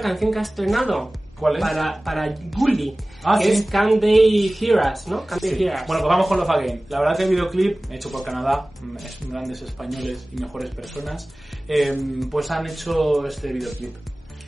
canción que has estrenado. ¿Cuál es? Para, para Gully. Ah, que sí. es Can They Hear Us, ¿no? Can They Sí. Hear Us. Bueno, pues vamos con Love Again. La verdad que el videoclip, hecho por Canadá, mm, es grandes españoles y mejores personas, eh, pues han hecho este videoclip.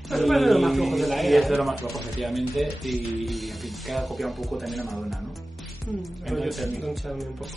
Pero es de lo más flojo de la y era, es de ¿eh? lo más efectivamente, y en fin, que ha copiado un poco también a Madonna, ¿no? Mm, Don't rollo Tell Me. Don't Tell Me un poco.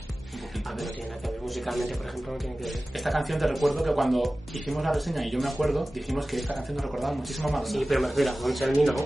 Ah, pero tiene que ver musicalmente, por ejemplo, no tiene que ver. Esta canción te recuerdo que cuando hicimos la reseña, y yo me acuerdo, dijimos que esta canción nos recordaba muchísimo a Madonna. Sí, pero me refiero a Me, no.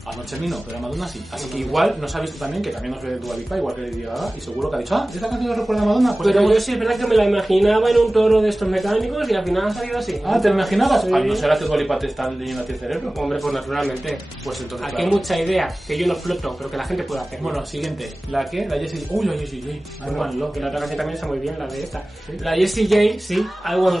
A Noche no, pero a Madonna sí. Así que igual nos ha visto también que también nos ve Dua Lipa, igual que Lady Gaga, y seguro que ha dicho, ah, esta canción nos recuerda a Madonna. Pues Pero yo sí es verdad que me la imaginaba en un toro de estos mecánicos y al final ha salido así. Ah, ¿te lo imaginabas? Sí. Ah, ¿no será que Dua Lipa te está leyendo a ti el cerebro? Hombre, pues naturalmente. Pues entonces, Aquí hay mucha idea que yo no exploto, pero que la gente puede hacer. Bueno, siguiente. ¿La qué? La Jessie Uy, la Jessie J. I Bueno, Want Love. que la otra canción también está muy bien, la de esta. ¿Sí? La Jessie J, sí, I Want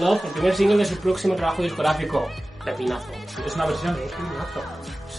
Love, el primer single de su próximo trabajo discográfico. Pepinazo. Es una versión. Pepinazo.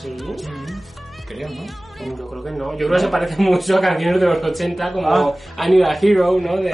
Sí. Mm, Creo, ¿no? Yo creo que no. Yo creo que se parece mucho a canciones de los 80 como Ah. I Need a Hero, ¿no? De-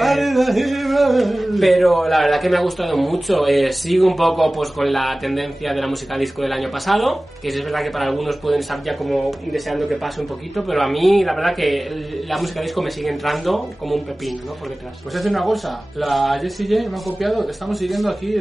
Pero la verdad que me ha gustado mucho. Eh, sigo un poco pues con la tendencia de la música disco del año pasado, que es verdad que para algunos pueden estar ya como deseando que pase un poquito, pero a mí la verdad que la música disco me sigue entrando como un pepino, ¿no? Por detrás. Pues hace una cosa, la Jessie J me ha copiado, estamos siguiendo aquí,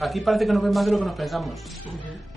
aquí parece que nos ven más de lo que nos pensamos.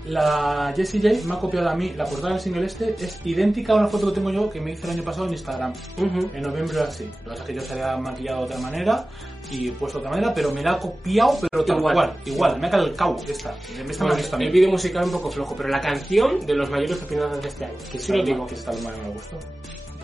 La Jessie J me ha copiado a mí la portada del single este es idéntica una foto que tengo yo que me hice el año pasado en Instagram. Ujú. En noviembre así. Lo que pasa es que yo se había maquillado de otra manera y puesto de otra manera, pero me la ha copiado, pero tal Igual. cual. Igual, me ha calcado esta. Esta Bueno, el vídeo musical un poco flojo, pero la canción de los mayores pepinazos de este año. Que sí lo digo. Que broma no me gustó.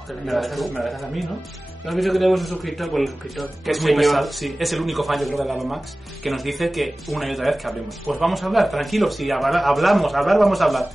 Porque Me la, dejas, me la dejas a mí, ¿no? ¿No has visto que tenemos un suscriptor? Bueno, un suscriptor. Que es muy pesado, sí, es el único fan, yo creo, de Lalo Max, que nos dice que una y otra vez que hablemos. Pues vamos a hablar, tranquilos, si habla- hablamos, hablar, vamos a hablar.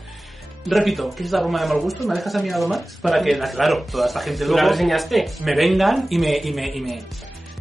Repito, ¿qué es la broma de mal gusto? ¿Me dejas a mí Lalo Max? Para que, claro, toda esta gente ¿Tú la luego reseñaste? me vengan y me, y me, y me...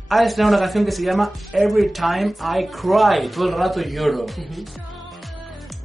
Ha estrenado una canción que se llama Every Time I Cry, todo el rato lloro.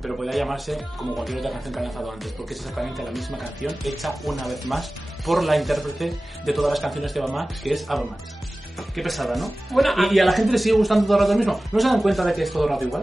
Pero podría llamarse como cualquier otra canción que ha lanzado antes, porque es exactamente la misma canción hecha una vez más por la intérprete de todas las canciones de Ava Max, que es Ava Max. Qué pesada, ¿no? Bueno, Y, y a la gente le sigue gustando todo el rato lo mismo. ¿No se dan cuenta de que es todo el rato igual?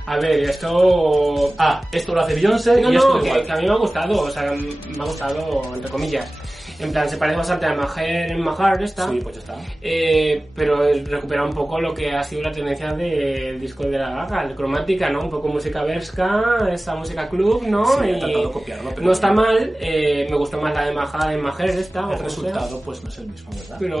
A ver, esto... Ah, esto lo hace Beyoncé No, y esto no, que, igual. que a mí me ha gustado, o sea, me ha gustado, entre comillas. En plan, se parece bastante a Maher, Mahar esta. Sí, pues ya está. Eh, pero recupera un poco lo que ha sido la tendencia del disco de la Gaga, el cromática, ¿no? Un poco música vesca, esa música club, ¿no? Sí, he Y copiarlo, pero no está mal, eh, me gustó más la de Maja de Maher esta. El como sea. resultado pues no es el mismo, ¿verdad? Pero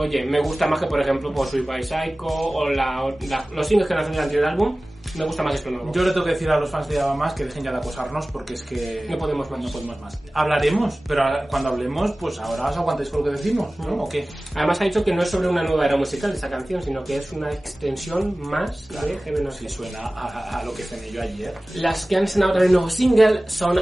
oye, me gusta más que por ejemplo por Sweet by Psycho o la, la- los singles que nacen del anterior álbum, me gusta más esto nuevo. Yo le tengo que decir a los fans de Ava Max que dejen ya de acosarnos porque es que... No podemos más. No podemos más. Hablaremos, pero cuando hablemos, pues ahora os aguantáis con lo que decimos, ¿no? Mm. ¿O qué? Además ha dicho que no es sobre una nueva era musical esa canción, sino que es una extensión más de Heaven Hell. suena a, a- a lo que cené yo ayer. Las que han estrenado también nuevo single son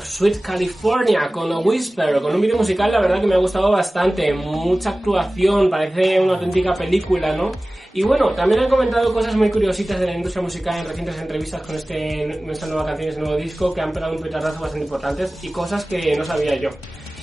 Sweet California con Whisper, con un vídeo musical la verdad que me ha gustado bastante, mucha actuación, parece una auténtica película, ¿no? Y bueno, también han comentado cosas muy curiositas de la industria musical en recientes entrevistas con este, esta nueva canción, este nuevo disco, que han pegado un petardazo bastante importantes y cosas que no sabía yo.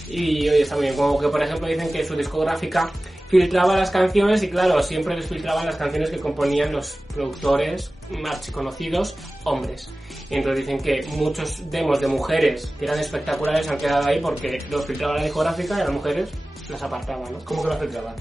Y oye, está muy bien, como que por ejemplo dicen que su discográfica filtraba las canciones y claro, siempre les filtraban las canciones que componían los productores más conocidos, hombres. Y entonces dicen que muchos demos de mujeres que eran espectaculares han quedado ahí porque los filtraba la discográfica y las mujeres las apartaban, ¿no? ¿Cómo que lo filtraban?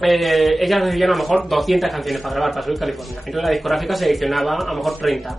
Eh, ellas recibían a lo mejor 200 canciones para grabar para Sweet California. Entonces la discográfica seleccionaba a lo mejor 30.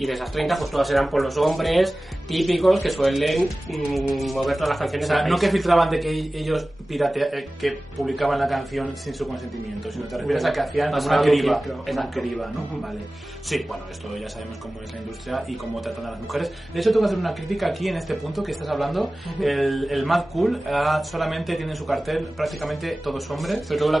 Y de esas 30, pues todas eran por los hombres típicos que suelen mm, mover todas las O canciones. sea, al no país. que filtraban de que ellos piratea, eh, que publicaban la canción sin su consentimiento, sino te refieres a que hacían una criba, filtro, una criba, ¿no? Vale. Sí, bueno, esto ya sabemos cómo es la industria y cómo tratan a las mujeres. De hecho, tengo que hacer una crítica aquí en este punto que estás hablando. el, el Mad Cool ah, solamente tiene en su cartel prácticamente todos hombres. Sobre todo la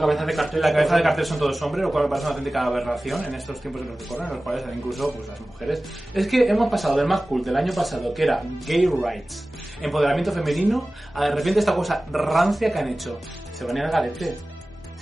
cabeza de cartel. La cabeza de cartel son todos hombres, lo cual me parece una auténtica aberración en estos tiempos en los que corren, en los cuales incluso pues, las mujeres. Es que hemos pasado del más cool del año pasado, que era gay rights, empoderamiento femenino, a de repente esta cosa rancia que han hecho. Se van a ir al garete.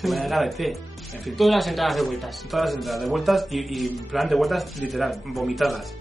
Se van a ir al garete. En fin, Todas las entradas de vueltas. todas las entradas de vueltas y, y plan de vueltas literal, vomitadas.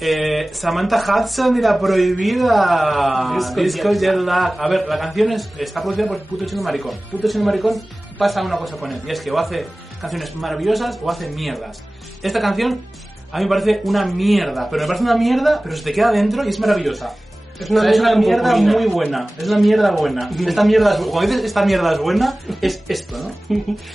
Eh, Samantha Hudson y la prohibida Disco Jet Lag. A ver, la canción es, está producida por Puto Chino Maricón. Puto Chino Maricón pasa una cosa con él y es que o hace canciones maravillosas o hace mierdas. Esta canción a mí me parece una mierda, pero me parece una mierda, pero se te queda dentro y es maravillosa. Es sea, es una mierda muy buena. Es una mierda buena. Esta mierda es, cuando dices esta mierda es buena, es esto, ¿no?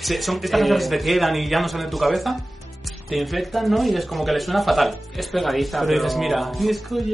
Se- son estas Eh. cosas que se te quedan y ya no salen de tu cabeza, te infectan, ¿no? Y es como que le suena fatal. Es pegadiza. Pero dices, mira,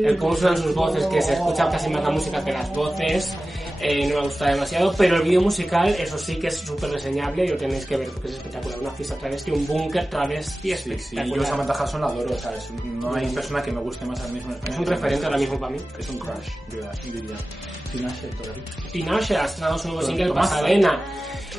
El cómo suenan sus voces, que se escucha casi más la música que las voces, eh, no me gusta demasiado, pero el vídeo musical, eso sí que es súper reseñable y lo tenéis que ver porque es espectacular. Una fiesta travesti, un búnker travesti Sí, sí, espectacular. yo Samantha Hudson la adoro, o sea, es- no hay persona que me guste más al mismo en España. es un referente ahora mismo para mí. Es un crush, diría. Tinashe, todavía. Tinashe ha estrenado su nuevo single. Pasadena.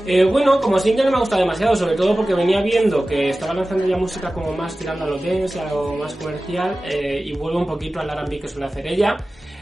Eh, bueno, como single no me ha gustado demasiado, sobre todo porque venía viendo que estaba lanzando ya música como más tirando a lo dance, a lo más comercial, eh, y vuelve un poquito al R&B que suele hacer ella.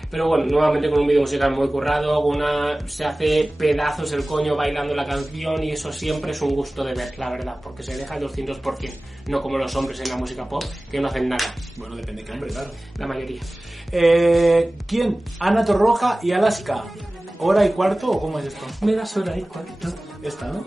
Pero bueno, nuevamente con un vídeo musical muy currado, con una, se hace pedazos el coño bailando la canción y eso siempre es un gusto de ver, la verdad, porque se deja el 200%, no como los hombres en la música pop, que no hacen nada, Bueno, depende de qué hombre, claro. la mayoría. Eh, ¿Quién? Ana Torroja y Alaska. ¿Hora y cuarto o cómo es esto? Me das hora y cuarto. Esta, ¿no?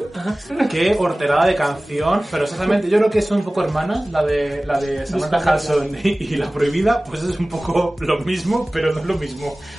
Qué horterada de canción, pero exactamente, yo creo que son un poco hermanas, la de, la de Samantha Hudson y, y La Prohibida, pues es un poco lo mismo, pero no es lo mismo.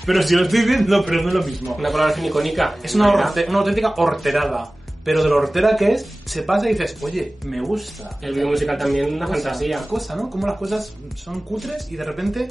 Pero si lo estoy viendo, pero no es lo mismo. Una colaboración icónica. Es una, horte- una auténtica horterada, pero de lo hortera que es, se pasa y dices, oye, me gusta. El vídeo musical también una Cosa, fantasía. Cosa, ¿no? Como las cosas son cutres y de repente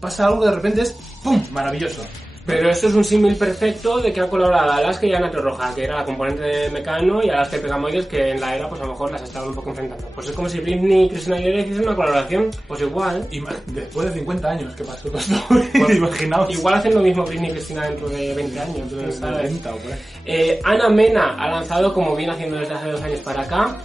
pasa algo que de repente es ¡pum! Maravilloso. Pero esto es un símil perfecto de que ha colaborado Alaska y Ana Roja, que era la componente de Mecano, y Alaska y Pegamoides, que en la era, pues a lo mejor las estaban un poco enfrentando. Pues es como si Britney y Cristina Aguilera hiciesen una colaboración, pues igual. Y después de 50 años, ¿qué pasó con esto? Imaginaos. Igual hacen lo mismo Britney y Cristina dentro de 20 años, Dentro de quién sabe. 90 o por ahí. Eh, Ana Mena ha lanzado, como viene haciendo desde hace dos años para acá,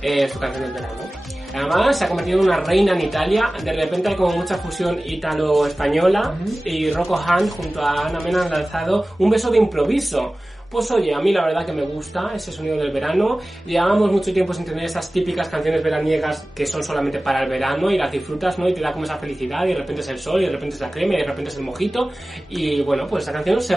eh, su canción del verano. Además, se ha convertido en una reina en Italia. De repente hay como mucha fusión ítalo-española. Y Rocco Hunt junto a Ana Mena han lanzado un beso de improviso. Pues oye, a mí la verdad que me gusta ese sonido del verano. Llevábamos mucho tiempo sin tener esas típicas canciones veraniegas que son solamente para el verano y las disfrutas, ¿no? Y te da como esa felicidad y de repente es el sol y de repente es la crema y de repente es el mojito. Y bueno, pues esta canción se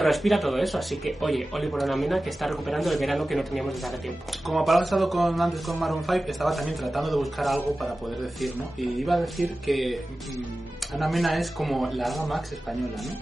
respira todo eso. Así que, oye, Oli por Ana Mena que está recuperando el verano que no teníamos desde hace tiempo. Como ha pasado con, antes con Maroon 5, estaba también tratando de buscar algo para poder decir, ¿no? Y iba a decir que mm, Ana Mena es como la Ava Max española, ¿no?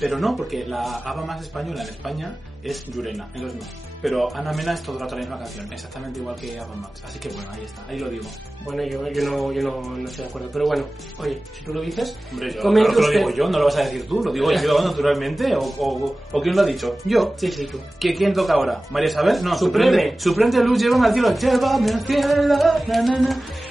Pero no, porque la Ava Max española en España es Yurena, entonces no. Pero Ana Mena es todo la misma canción, exactamente igual que Ava Max. Así que bueno, ahí está, ahí lo digo. Bueno, yo, yo, no, yo no, no estoy de acuerdo. Pero bueno, oye, si tú lo dices, Hombre, yo claro que lo digo yo, no lo vas a decir tú, lo digo yo naturalmente. O, o, o quién lo ha dicho? Yo. Sí, sí, tú. ¿Qué, ¿Quién toca ahora? ¿María Isabel? No, Supreme. Supreme Luz, llévame al cielo, llévame al cielo. na, na, na.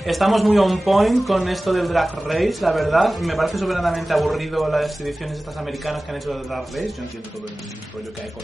Estamos muy on point con esto del Drag Race, la verdad. Me parece soberanamente aburrido las ediciones estas americanas que han hecho del Drag Race. Yo entiendo todo el rollo que hay con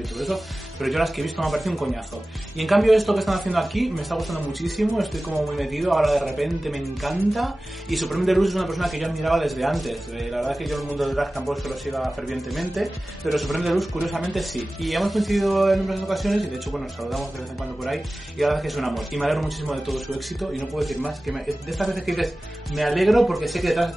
Y todo eso, pero yo las que he visto me ha parecido un coñazo. Y en cambio esto que están haciendo aquí me está gustando muchísimo, estoy como muy metido, ahora de repente me encanta. Y Supreme Deluxe es una persona que yo admiraba desde antes. Eh, la verdad que yo el mundo del drag tampoco que lo siga fervientemente, pero Supreme Deluxe curiosamente sí. Y hemos coincidido en numerosas ocasiones y de hecho bueno, nos saludamos de vez en cuando por ahí y la verdad es que es un amor. Y me alegro muchísimo de todo su éxito y no puedo decir más que me- de estas veces que dices me alegro porque sé que detrás de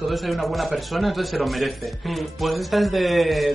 todo eso hay una buena persona, entonces se lo merece. Mm. Pues esta es de...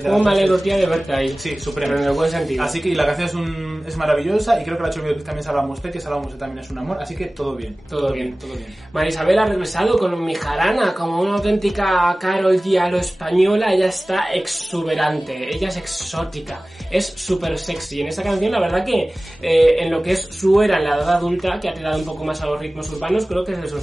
de ¿Cómo me alegro, tía, de verte ahí? Sí, Supreme. Buen sentido. Así que y la canción es, un, es maravillosa y creo que la ha hecho también Salva Musté, que Salva Musté también es un amor, así que todo bien. Todo bien. Todo bien. María Isabel ha regresado con mi jarana como una auténtica Carol G a lo española. Ella está exuberante, ella es exótica, es súper sexy. En esta canción, la verdad que eh, en lo que es su era en la edad adulta, que ha tirado un poco más a los ritmos urbanos, creo que es de sus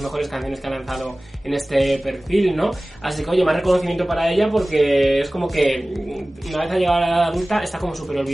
mejores canciones que ha lanzado en este perfil, ¿no? Así que, oye, más reconocimiento para ella porque es como que una vez ha llegado a la edad adulta está como súper olvidada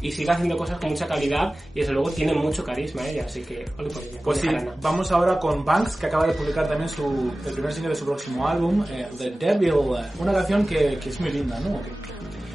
y sigue haciendo cosas con mucha calidad y desde luego tiene mucho carisma ella, así que, ole por ella. Pues sí, jarana. vamos ahora con Banks, que acaba de publicar también su, el primer single de su próximo álbum, eh, The Devil, una canción que, que es muy linda, ¿no? Que-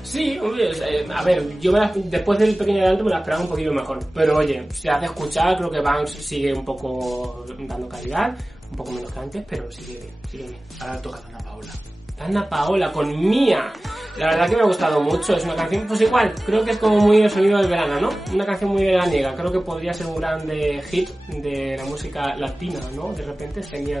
Sí, hombre, eh, a ver, yo me la- después del pequeño adelanto me la esperaba un poquito mejor. Pero oye, se hace escuchar, creo que Banks sigue un poco dando calidad, un poco menos que antes, pero sigue bien, sigue bien. Ahora toca Ana Paola. Ana Paola con Mía. La verdad que me ha gustado mucho, es una canción, pues igual, creo que es como muy el sonido del verano, ¿no? Una canción muy veraniega, creo que podría ser un grande hit de la música latina, ¿no? De repente Mía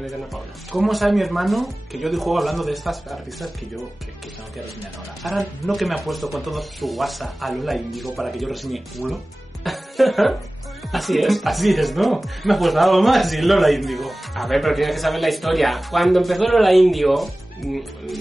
de Ana Paola. ¿Cómo sabe mi hermano que yo juego hablando de estas artistas que yo que, que tengo que reseñar ahora? Ahora no que me ha puesto con todo su WhatsApp a Lola Indigo para que yo reseñe culo. Así es. Así es, ¿no? Me ha puesto algo más y Lola Indigo. A ver, pero tienes que saber la historia. Cuando empezó Lola Indio, mm,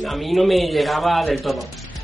a mí no me llegaba del todo.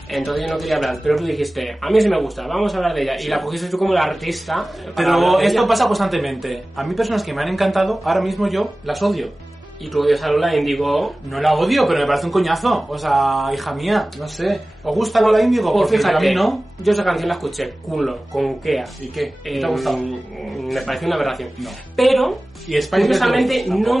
Entonces yo no quería hablar, pero tú dijiste, a mí sí me gusta, vamos a hablar de ella. Y la cogiste tú como la artista. Pero esto pasa constantemente. A mí personas que me han encantado, ahora mismo yo las odio. Y tú odias a Lola Indigo. No la odio, pero me parece un coñazo. O sea, hija mía, no sé. ¿Os gusta Lola Indigo? Pues Porque fíjate, a mí no. yo esa canción la escuché, culo, con Kea. ¿Y qué? ¿Te ha gustado? mm, Me pareció una aberración. No. Pero, Y curiosamente, no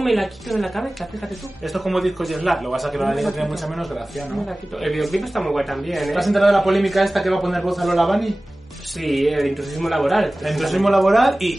me la quito de la cabeza, fíjate tú. Esto es como discos y Slack. Lo pasa es que Lola Indigo tiene mucha menos gracia, No me la quito. El videoclip está muy guay también, ¿eh? ¿Te has enterado de la polémica esta que va a poner voz a Lola Bunny? Sí, el intrusismo laboral. El intrusismo laboral y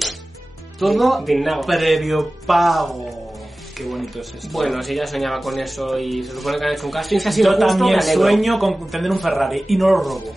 todo previo pago. Qué bonito es esto. Bueno, si ella soñaba con eso y se supone que han hecho un casting, si ha sido yo justo, también sueño con tener un Ferrari y no lo robo.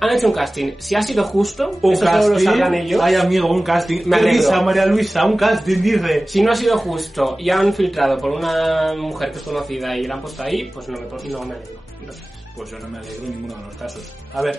Han hecho un casting, si ha sido justo, Un eso solo lo casting. sabrán ellos. Ay, amigo, un casting. Me. Luisa, María Luisa, un casting, dice. Si no ha sido justo y han filtrado por una mujer que es conocida y la han puesto ahí, pues no me, no me alegro. Entonces, Pues yo no me alegro en ninguno de los casos. A ver,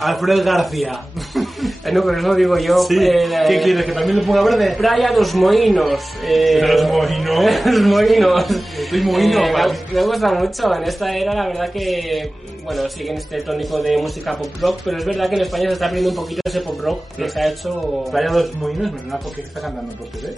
Alfred García. eh, no, pero eso digo yo. Sí. eh, ¿Qué quieres? ¿Que también le ponga verde? Playa dos Moinos. Eh, los moinos. los Moinos. Estoy moino, Eh, vale. me, me gusta mucho. En esta era, la verdad que, bueno, siguen este tónico de música pop rock, pero es verdad que en España se está perdiendo un poquito ese pop rock que se ha hecho. Playa de los Moinos, me suena porque está cantando en portugués.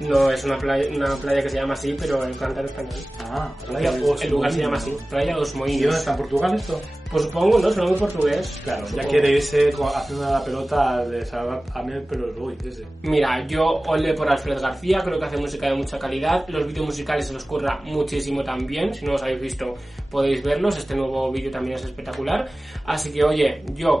No, es una playa, una playa que se llama así, pero el canta en español. Ah, Playa el, dos el lugar se llama así, Playa dos ¿Y dónde está? ¿En Portugal esto? Pues supongo, ¿no? Suena muy portugués. Claro, ya Supongo. quiere irse haciendo la pelota de salvar a mí, pero Luis, ese. Mira, yo ole por Alfred García, creo que hace música de mucha calidad. Los vídeos musicales se los curra muchísimo también. Si no los habéis visto, podéis verlos. Este nuevo vídeo también es espectacular. Así que, oye, yo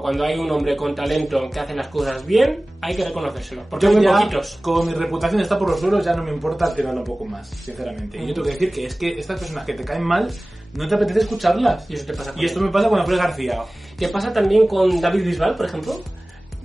cuando hay un hombre con talento que hace las cosas bien, hay que reconocérselo. Porque Yo muy ya, poquitos. como mi reputación está por los suelos, ya no me importa tirarlo un poco más, sinceramente. Y yo tengo que decir que es que estas personas que te caen mal, no te apetece escucharlas. Y eso te pasa con Y esto él. me pasa con Alfred García. ¿Qué pasa también con David Bisbal, por ejemplo?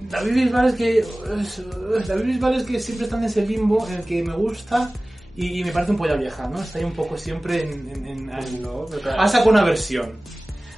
David Bisbal es que... David Bisbal es que siempre está en ese limbo en el que me gusta y, me parece un polla vieja, ¿no? Está ahí un poco siempre en... en, en- en- No, pero- Ha sacado una versión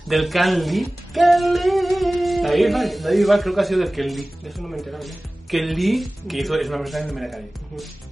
del Can Lee. Can Lee. David Bisbal. David Bisbal creo que ha sido del Ken Lee. Eso no me he enterado. ¿eh? Ken Lee, que hizo, es una versión de Mena Calle.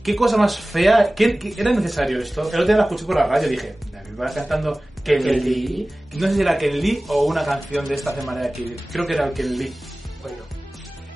¿Qué cosa más fea? ¿Qué, qué- era necesario esto? El otro día la escuché por la radio y dije, David Bisbal cantando Ken Ken Lee. Lee. No sé si era Ken Lee o una canción de esta de Mariah Carey. Creo que era el Ken Lee. Bueno,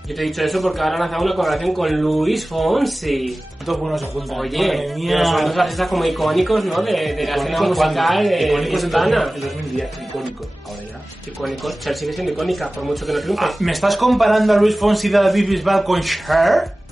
yo te he dicho eso porque ahora han lanzado una colaboración con Luis Fonsi. Dos buenos se juntan. Oye, son dos artistas como icónicos, ¿no? De, de la escena musical eh, Icónicos en hispana. 2000 en 2010. Icónicos. Ahora ya. Icónicos. Cher sigue siendo icónica, por mucho que no triunfe. Ah, ¿Me estás comparando a Luis Fonsi de David Bisbal con Cher?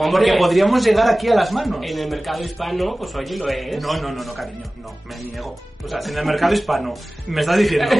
Hombre, Porque podríamos llegar aquí a las manos. en el mercado hispano, pues oye, lo es. No, no, no, no, cariño, no, me niego. O sea, si en el mercado hispano me estás diciendo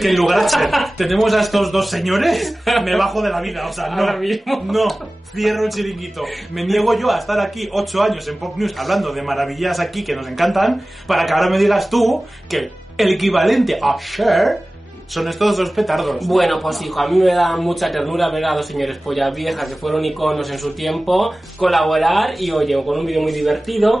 que en lugar de Cher tenemos a estos dos señores, me bajo de la vida. O sea, Ahora no, mismo. no, cierro el chiringuito. Me niego yo a estar aquí ocho años en Pop News hablando de maravillas aquí que nos encantan, para que ahora me digas tú que el equivalente a Cher son estos dos petardos. Bueno, pues hijo, a mí me da mucha ternura ver a dos señores pollas viejas que fueron iconos en su tiempo colaborar y oye, con un vídeo muy divertido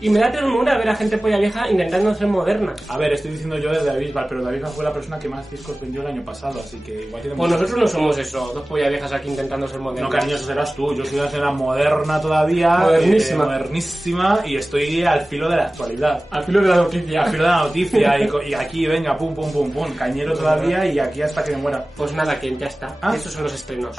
y me da ternura ver a gente polla vieja intentando ser moderna. A ver, estoy diciendo yo de David Bisbal, pero David Bisbal fue la persona que más discos vendió el año pasado, así que igual tiene Pues mucho- nosotros no somos eso, dos pollas viejas aquí intentando ser modernas. No, cariño, eso serás tú. Yo soy una señora moderna todavía. Modernísima. eh, modernísima y estoy al filo de la actualidad. Al filo de la noticia. Al filo de la noticia. y, y aquí, venga, pum, pum, pum, pum. Cañero todavía y aquí hasta que me muera. Pues nada, que ya está. Ah. Esos son los estrenos.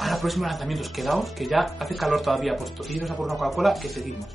Ahora, próximos lanzamientos, quedaos, que ya hace calor todavía. Pues iros a por una Coca-Cola, que seguimos.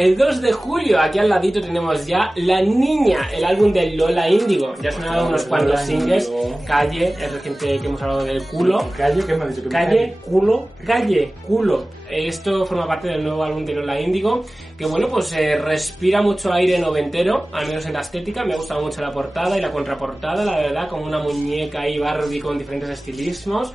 El 2 de julio, aquí al ladito tenemos ya La Niña, el álbum de Lola Índigo. Ya sonaron unos cuantos Lola singles. Calle, es reciente que hemos hablado del culo. Calle, ¿qué me ha dicho? Me Calle, culo, calle, culo. Esto forma parte del nuevo álbum de Lola Índigo, que bueno, pues eh, respira mucho aire noventero, al menos en la estética. Me ha gustado mucho la portada y la contraportada, la verdad, como una muñeca y Barbie con diferentes estilismos.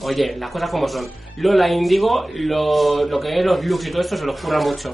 Oye, las cosas como son. Lola Índigo, lo, lo que es los looks y todo esto se los curra mucho.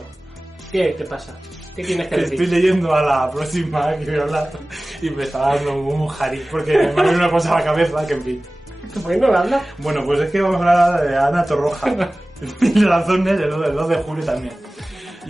¿Qué te pasa? ¿Qué tienes que decir? estoy leyendo a la próxima que voy a hablar y me está dando un jari porque me venido una cosa a la cabeza que en fin. ¿Por qué no habla? Bueno, pues es que vamos a hablar de Ana Torroja. y de razones del 2 del 2 de julio también.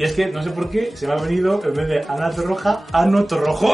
Y es que no sé por qué se me ha venido en vez de Ana Torroja, Ano Torrojo.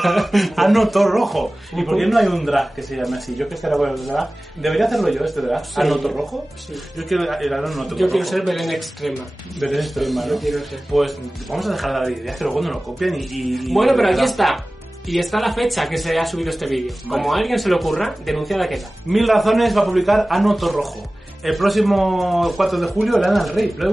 ano Torrojo. ¿Y por qué no hay un drag que se llame así? Yo que era bueno el drag. ¿Debería hacerlo yo este drag? Sí. ¿Ano Torrojo? Sí. Yo quiero el Ano Torrojo. Yo quiero ser Belén Extrema. Belén extrema, ¿no? Yo quiero ser. Pues vamos a dejar de ideas que luego no lo copian y... Bueno, pero aquí está. Y está la fecha que se ha subido este vídeo. Vale. Como a alguien se le ocurra, denunciada queda. Mil razones va a publicar Ano Torrojo. El próximo 4 de julio Lana del Rey, Blue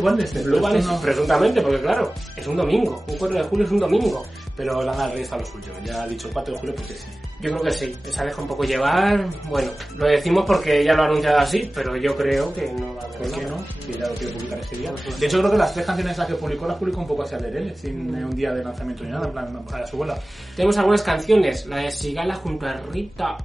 Wednesday. Blue Valley, esto no- presuntamente, porque claro, es un domingo. Un 4 de julio es un domingo. Pero Lana del Rey está lo suyo. Ya ha dicho el 4 de julio porque sí. Yo creo que sí. Esa deja un poco llevar. Bueno, lo decimos porque ya lo ha anunciado así, pero yo creo que no va a haber ¿Por qué no? Que ya lo quiere publicar ese día. Pues, De hecho, creo que las tres canciones las que publicó las publicó un poco hacia el sin eh, un día de lanzamiento ni nada, en plan, a su bola. Tenemos algunas canciones. La de Sigala junto a Rita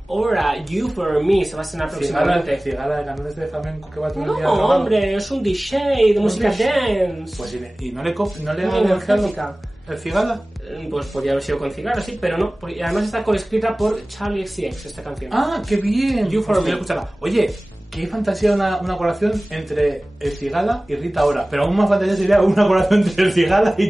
Ora, You For Me, se va a estrenar próximamente. Cigala de canales de flamenco que va el día No, hombre, es un DJ de música dance. Pues y, no le, no le lanzado energética. el Cigala. Eh, Pues podría haber sido con Cigala, sí, pero no. porque- Y además está coescrita por Charlie XCX, esta canción. Ah, qué bien. You for me. escucharla. Oye, qué fantasía una, una colaboración entre el Cigala y Rita Ora. Pero aún más fantasía sería una colaboración entre el Cigala y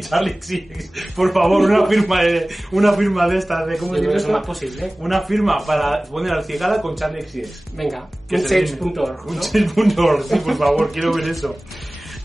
Charlie XCX. Por favor, una firma de, una firma de estas de cómo se que eso es más posible. Una firma para poner al Cigala con Charlie XCX. Venga, un change.org, Un change.org, sí, por favor, quiero ver eso.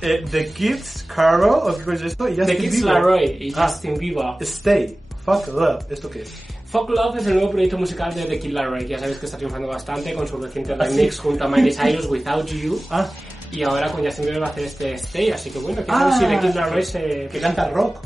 Eh, The Kids, Carol, ¿o qué es esto? Y The Kids Bieber. Laroi y Ah. Justin Bieber. Stay, Fuck Love, ¿esto qué es? Folk Love es el nuevo proyecto musical de The Kid Laroi, que ya sabéis que está triunfando bastante con su reciente ¿Ah, sí? remix junto a Miley Cyrus, Without You. Ah, Y ahora con Justin Bieber va a hacer este Stay, así que bueno, quiero Ah, si The Kid Laroi se... que canta rock.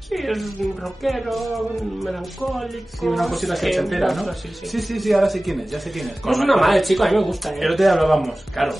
Sí, es un rockero, un melancólico. Sí, una cosita así una ¿no? así, sí. sí, sí, sí, ahora sé quién es, ya sé quién es. No es una mala, chico, a mí me gusta, El ¿eh? otro día hablábamos, claro,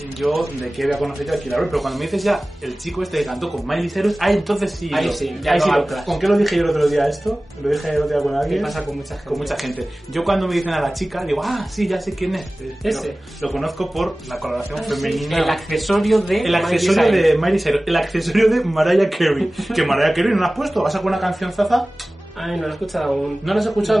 yo de qué voy a conocer yo aquí, la verdad, pero cuando me dices ya el chico este que cantó con Miley Cyrus, ah, entonces sí. Ahí lo- sí, ya ahí lo sí lo-. ¿Con qué lo dije yo el otro día esto? Lo dije el otro día con ¿Qué alguien. pasa con mucha gente? Con mucha gente. Yo cuando me dicen a la chica, digo, ah, sí, ya sé quién es. Ese. Lo, lo conozco por la coloración Ah, sí, femenina. El accesorio de... El Miley accesorio Cyrus. de Miley Cyrus, el accesorio de Mariah Carey. que Mariah Carey no la has puesto, vas a poner una canción zaza. Ay, no lo he escuchado aún. ¿No la has escuchado?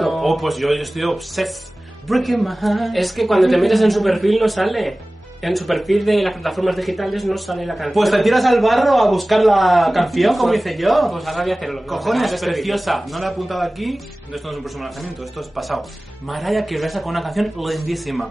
No. Oh, pues yo, yo estoy obsessed. Breaking my heart. Es que cuando te metes en su perfil no sale. En su perfil de las plataformas digitales no sale la canción. Pues te tiras al barro a buscar la canción, como hice yo. Pues ahora voy a hacerlo. Cojones, estoy preciosa. No la he apuntado aquí. Esto no es un próximo lanzamiento, esto es pasado. Mariah Carey regresa con una canción lindísima.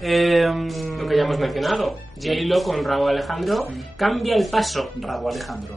Eh, Lo que ya hemos mencionado. J-Lo con Raúl Alejandro cambia el paso. Rabo Alejandro.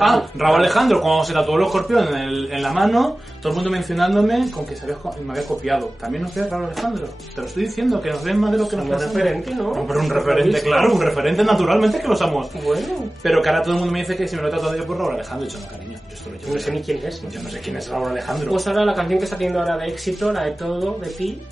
Ah, Rabo Alejandro, cuando se tatuó el escorpión en, el- en la mano, todo el mundo mencionándome con que se había me había copiado. También nos ve Rabo Alejandro. Te lo estoy diciendo, que nos ven más de lo que nos pensamos. referente, ¿no? Hombre, un referente, claro, un referente naturalmente que lo somos. Bueno, Pero que ahora todo el mundo me dice que si me lo he tatuado yo por Raúl Alejandro, he dicho, no, cariño, yo esto lo llevo no sé ni quién es. Yo no sé quién es Raúl Alejandro. Pues ahora la canción que está teniendo ahora de éxito, la de Todo, de ti,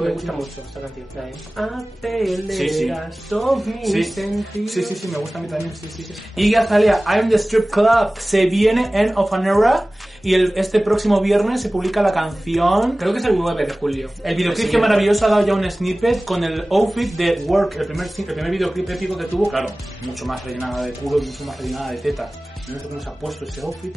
Me gusta mucho esta canción. La de Sí, sí. Aceleras todos mis Sí. sentidos. Sí, sí, sí, me gusta a mí también, sí, sí, sí. Y Azalea, I'm the Strip Club, se viene en Of an Era y el, este próximo viernes se publica la canción. Creo que es el 9 de julio. El videoclip que maravilloso ha dado ya un snippet con el outfit de Work, el primer, el primer videoclip épico que tuvo, claro, mucho más rellenada de culo y mucho más rellenada de tetas. Yo no cómo se ha puesto ese outfit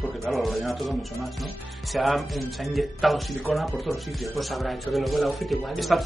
porque claro, lo rellena todo mucho más, ¿no? Se ha, se ha inyectado silicona por todos los sitios. Pues habrá hecho de nuevo el outfit igual. ¿no? Está,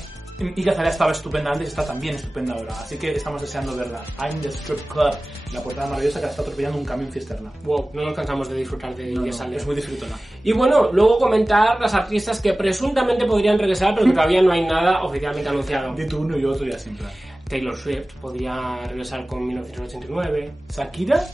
y Azalea estaba estupenda antes y está también estupenda ahora. Así que estamos deseando verla. I'm the Strip Club, la portada maravillosa que la está atropellando un camión cisterna. Wow, no nos cansamos de disfrutar de No, no, ella sale. es muy disfrutona. Y bueno, luego comentar las artistas que presuntamente podrían regresar, pero que todavía no hay nada oficialmente anunciado. Di tú uno y otro ya siempre. Taylor Swift podría regresar con 1989. ¿Shakira?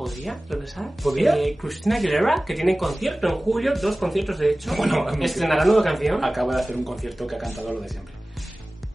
¿Podría regresar? ¿Podría? Eh, Christina Aguilera, que tiene concierto en julio, dos conciertos de hecho. Bueno, estrenará nueva canción. Acaba de hacer un concierto que ha cantado lo de siempre.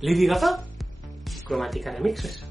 ¿Lady Gaga? Cromática Remixes.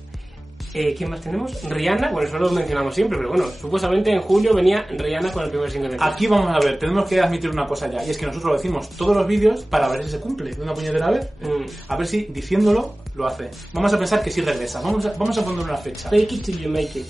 Eh, ¿Quién más tenemos? Rihanna, bueno, eso lo mencionamos siempre, pero bueno, supuestamente en julio venía Rihanna con el primer single de Aquí vamos a ver, tenemos que admitir una cosa ya, y es que nosotros lo decimos todos los vídeos para ver si se cumple de una puñetera vez. Mm. A ver si diciéndolo lo hace. Vamos a pensar que sí regresa. Vamos a, vamos a poner una fecha. Fake it till you make it.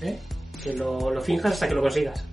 ¿Eh? Que lo, lo finjas hasta que lo consigas.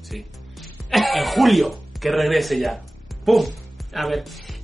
Sí. En julio, que regrese ya. ¡Pum! A ver.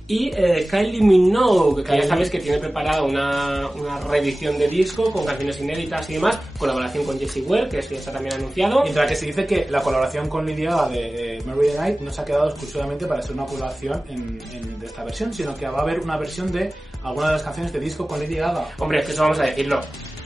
Y eh, Kylie Minogue, que Kylie. ya sabes que tiene preparada una, una reedición de disco con canciones inéditas y demás, colaboración con Jessie Ware, que esto ya está también anunciado. Mientras que se dice que la colaboración con Lady Gaga de eh, Mary the Night no se ha quedado exclusivamente para ser una colaboración en, en- de esta versión, sino que va a haber una versión de alguna de las canciones de disco con Lady Gaga. Hombre, es que eso vamos a decirlo.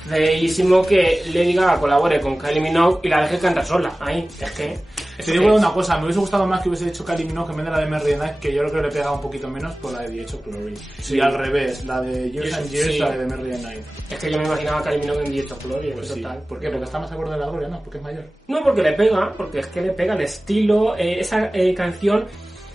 Feísimo que Lady Gaga colabore con Kylie Minogue y la deje cantar sola. Ahí, es que... Te digo una cosa, me hubiese gustado más que hubiese hecho Kylie Minogue en vez de la de Mary the Night, que yo creo que le pega un poquito menos por la de The Age of Glory. Sí. Y al revés, la de Years and Years, Sí. la de Mary the Night. Es que yo me imaginaba a Kylie Minogue en Diez of Glory, en Pues sí. total. ¿Por qué? Porque está más acorde de la gloria, ¿no? Porque es mayor. No, porque le pega, porque es que le pega el estilo, eh, esa eh, canción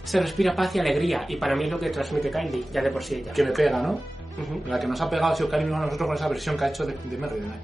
se respira paz y alegría, y para mí es lo que transmite Kylie, ya de por sí ella. Que le pega, ¿no? Ujú. La que nos ha pegado ha sido Minogue a nosotros con esa versión que ha hecho de, de the Night.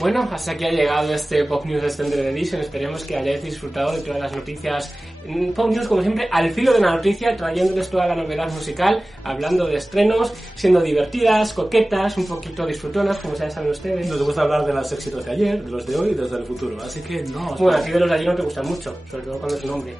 Bueno, hasta aquí ha llegado este Pop News Extended Edition. Esperemos que hayáis disfrutado de todas las noticias. Mm, Pop News, como siempre, al filo de la noticia, trayéndoles toda la novedad musical, hablando de estrenos, siendo divertidas, coquetas, un poquito disfrutonas, como ya saben ustedes. Nos gusta hablar de los éxitos de ayer, de los de hoy y de los del futuro. Así que no. Bueno, a ti de los de allí no te gustan mucho, sobre todo cuando es un hombre.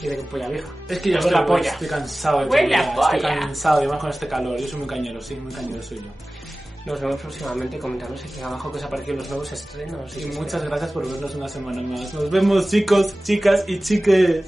De que polla vieja. Es que yo Te estoy, la polla. estoy cansado de Huele a todo, Estoy polla. cansado, y más con este calor. Yo soy muy cañero, sí, muy cañero soy yo. Nos vemos próximamente. Comentadnos aquí abajo que os aparecieron los nuevos estrenos. Y muchas gracias por vernos una semana más. Nos vemos chicos, chicas y chiques.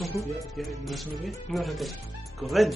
Ujú. ¿No se me ve? No sé qué. Corred.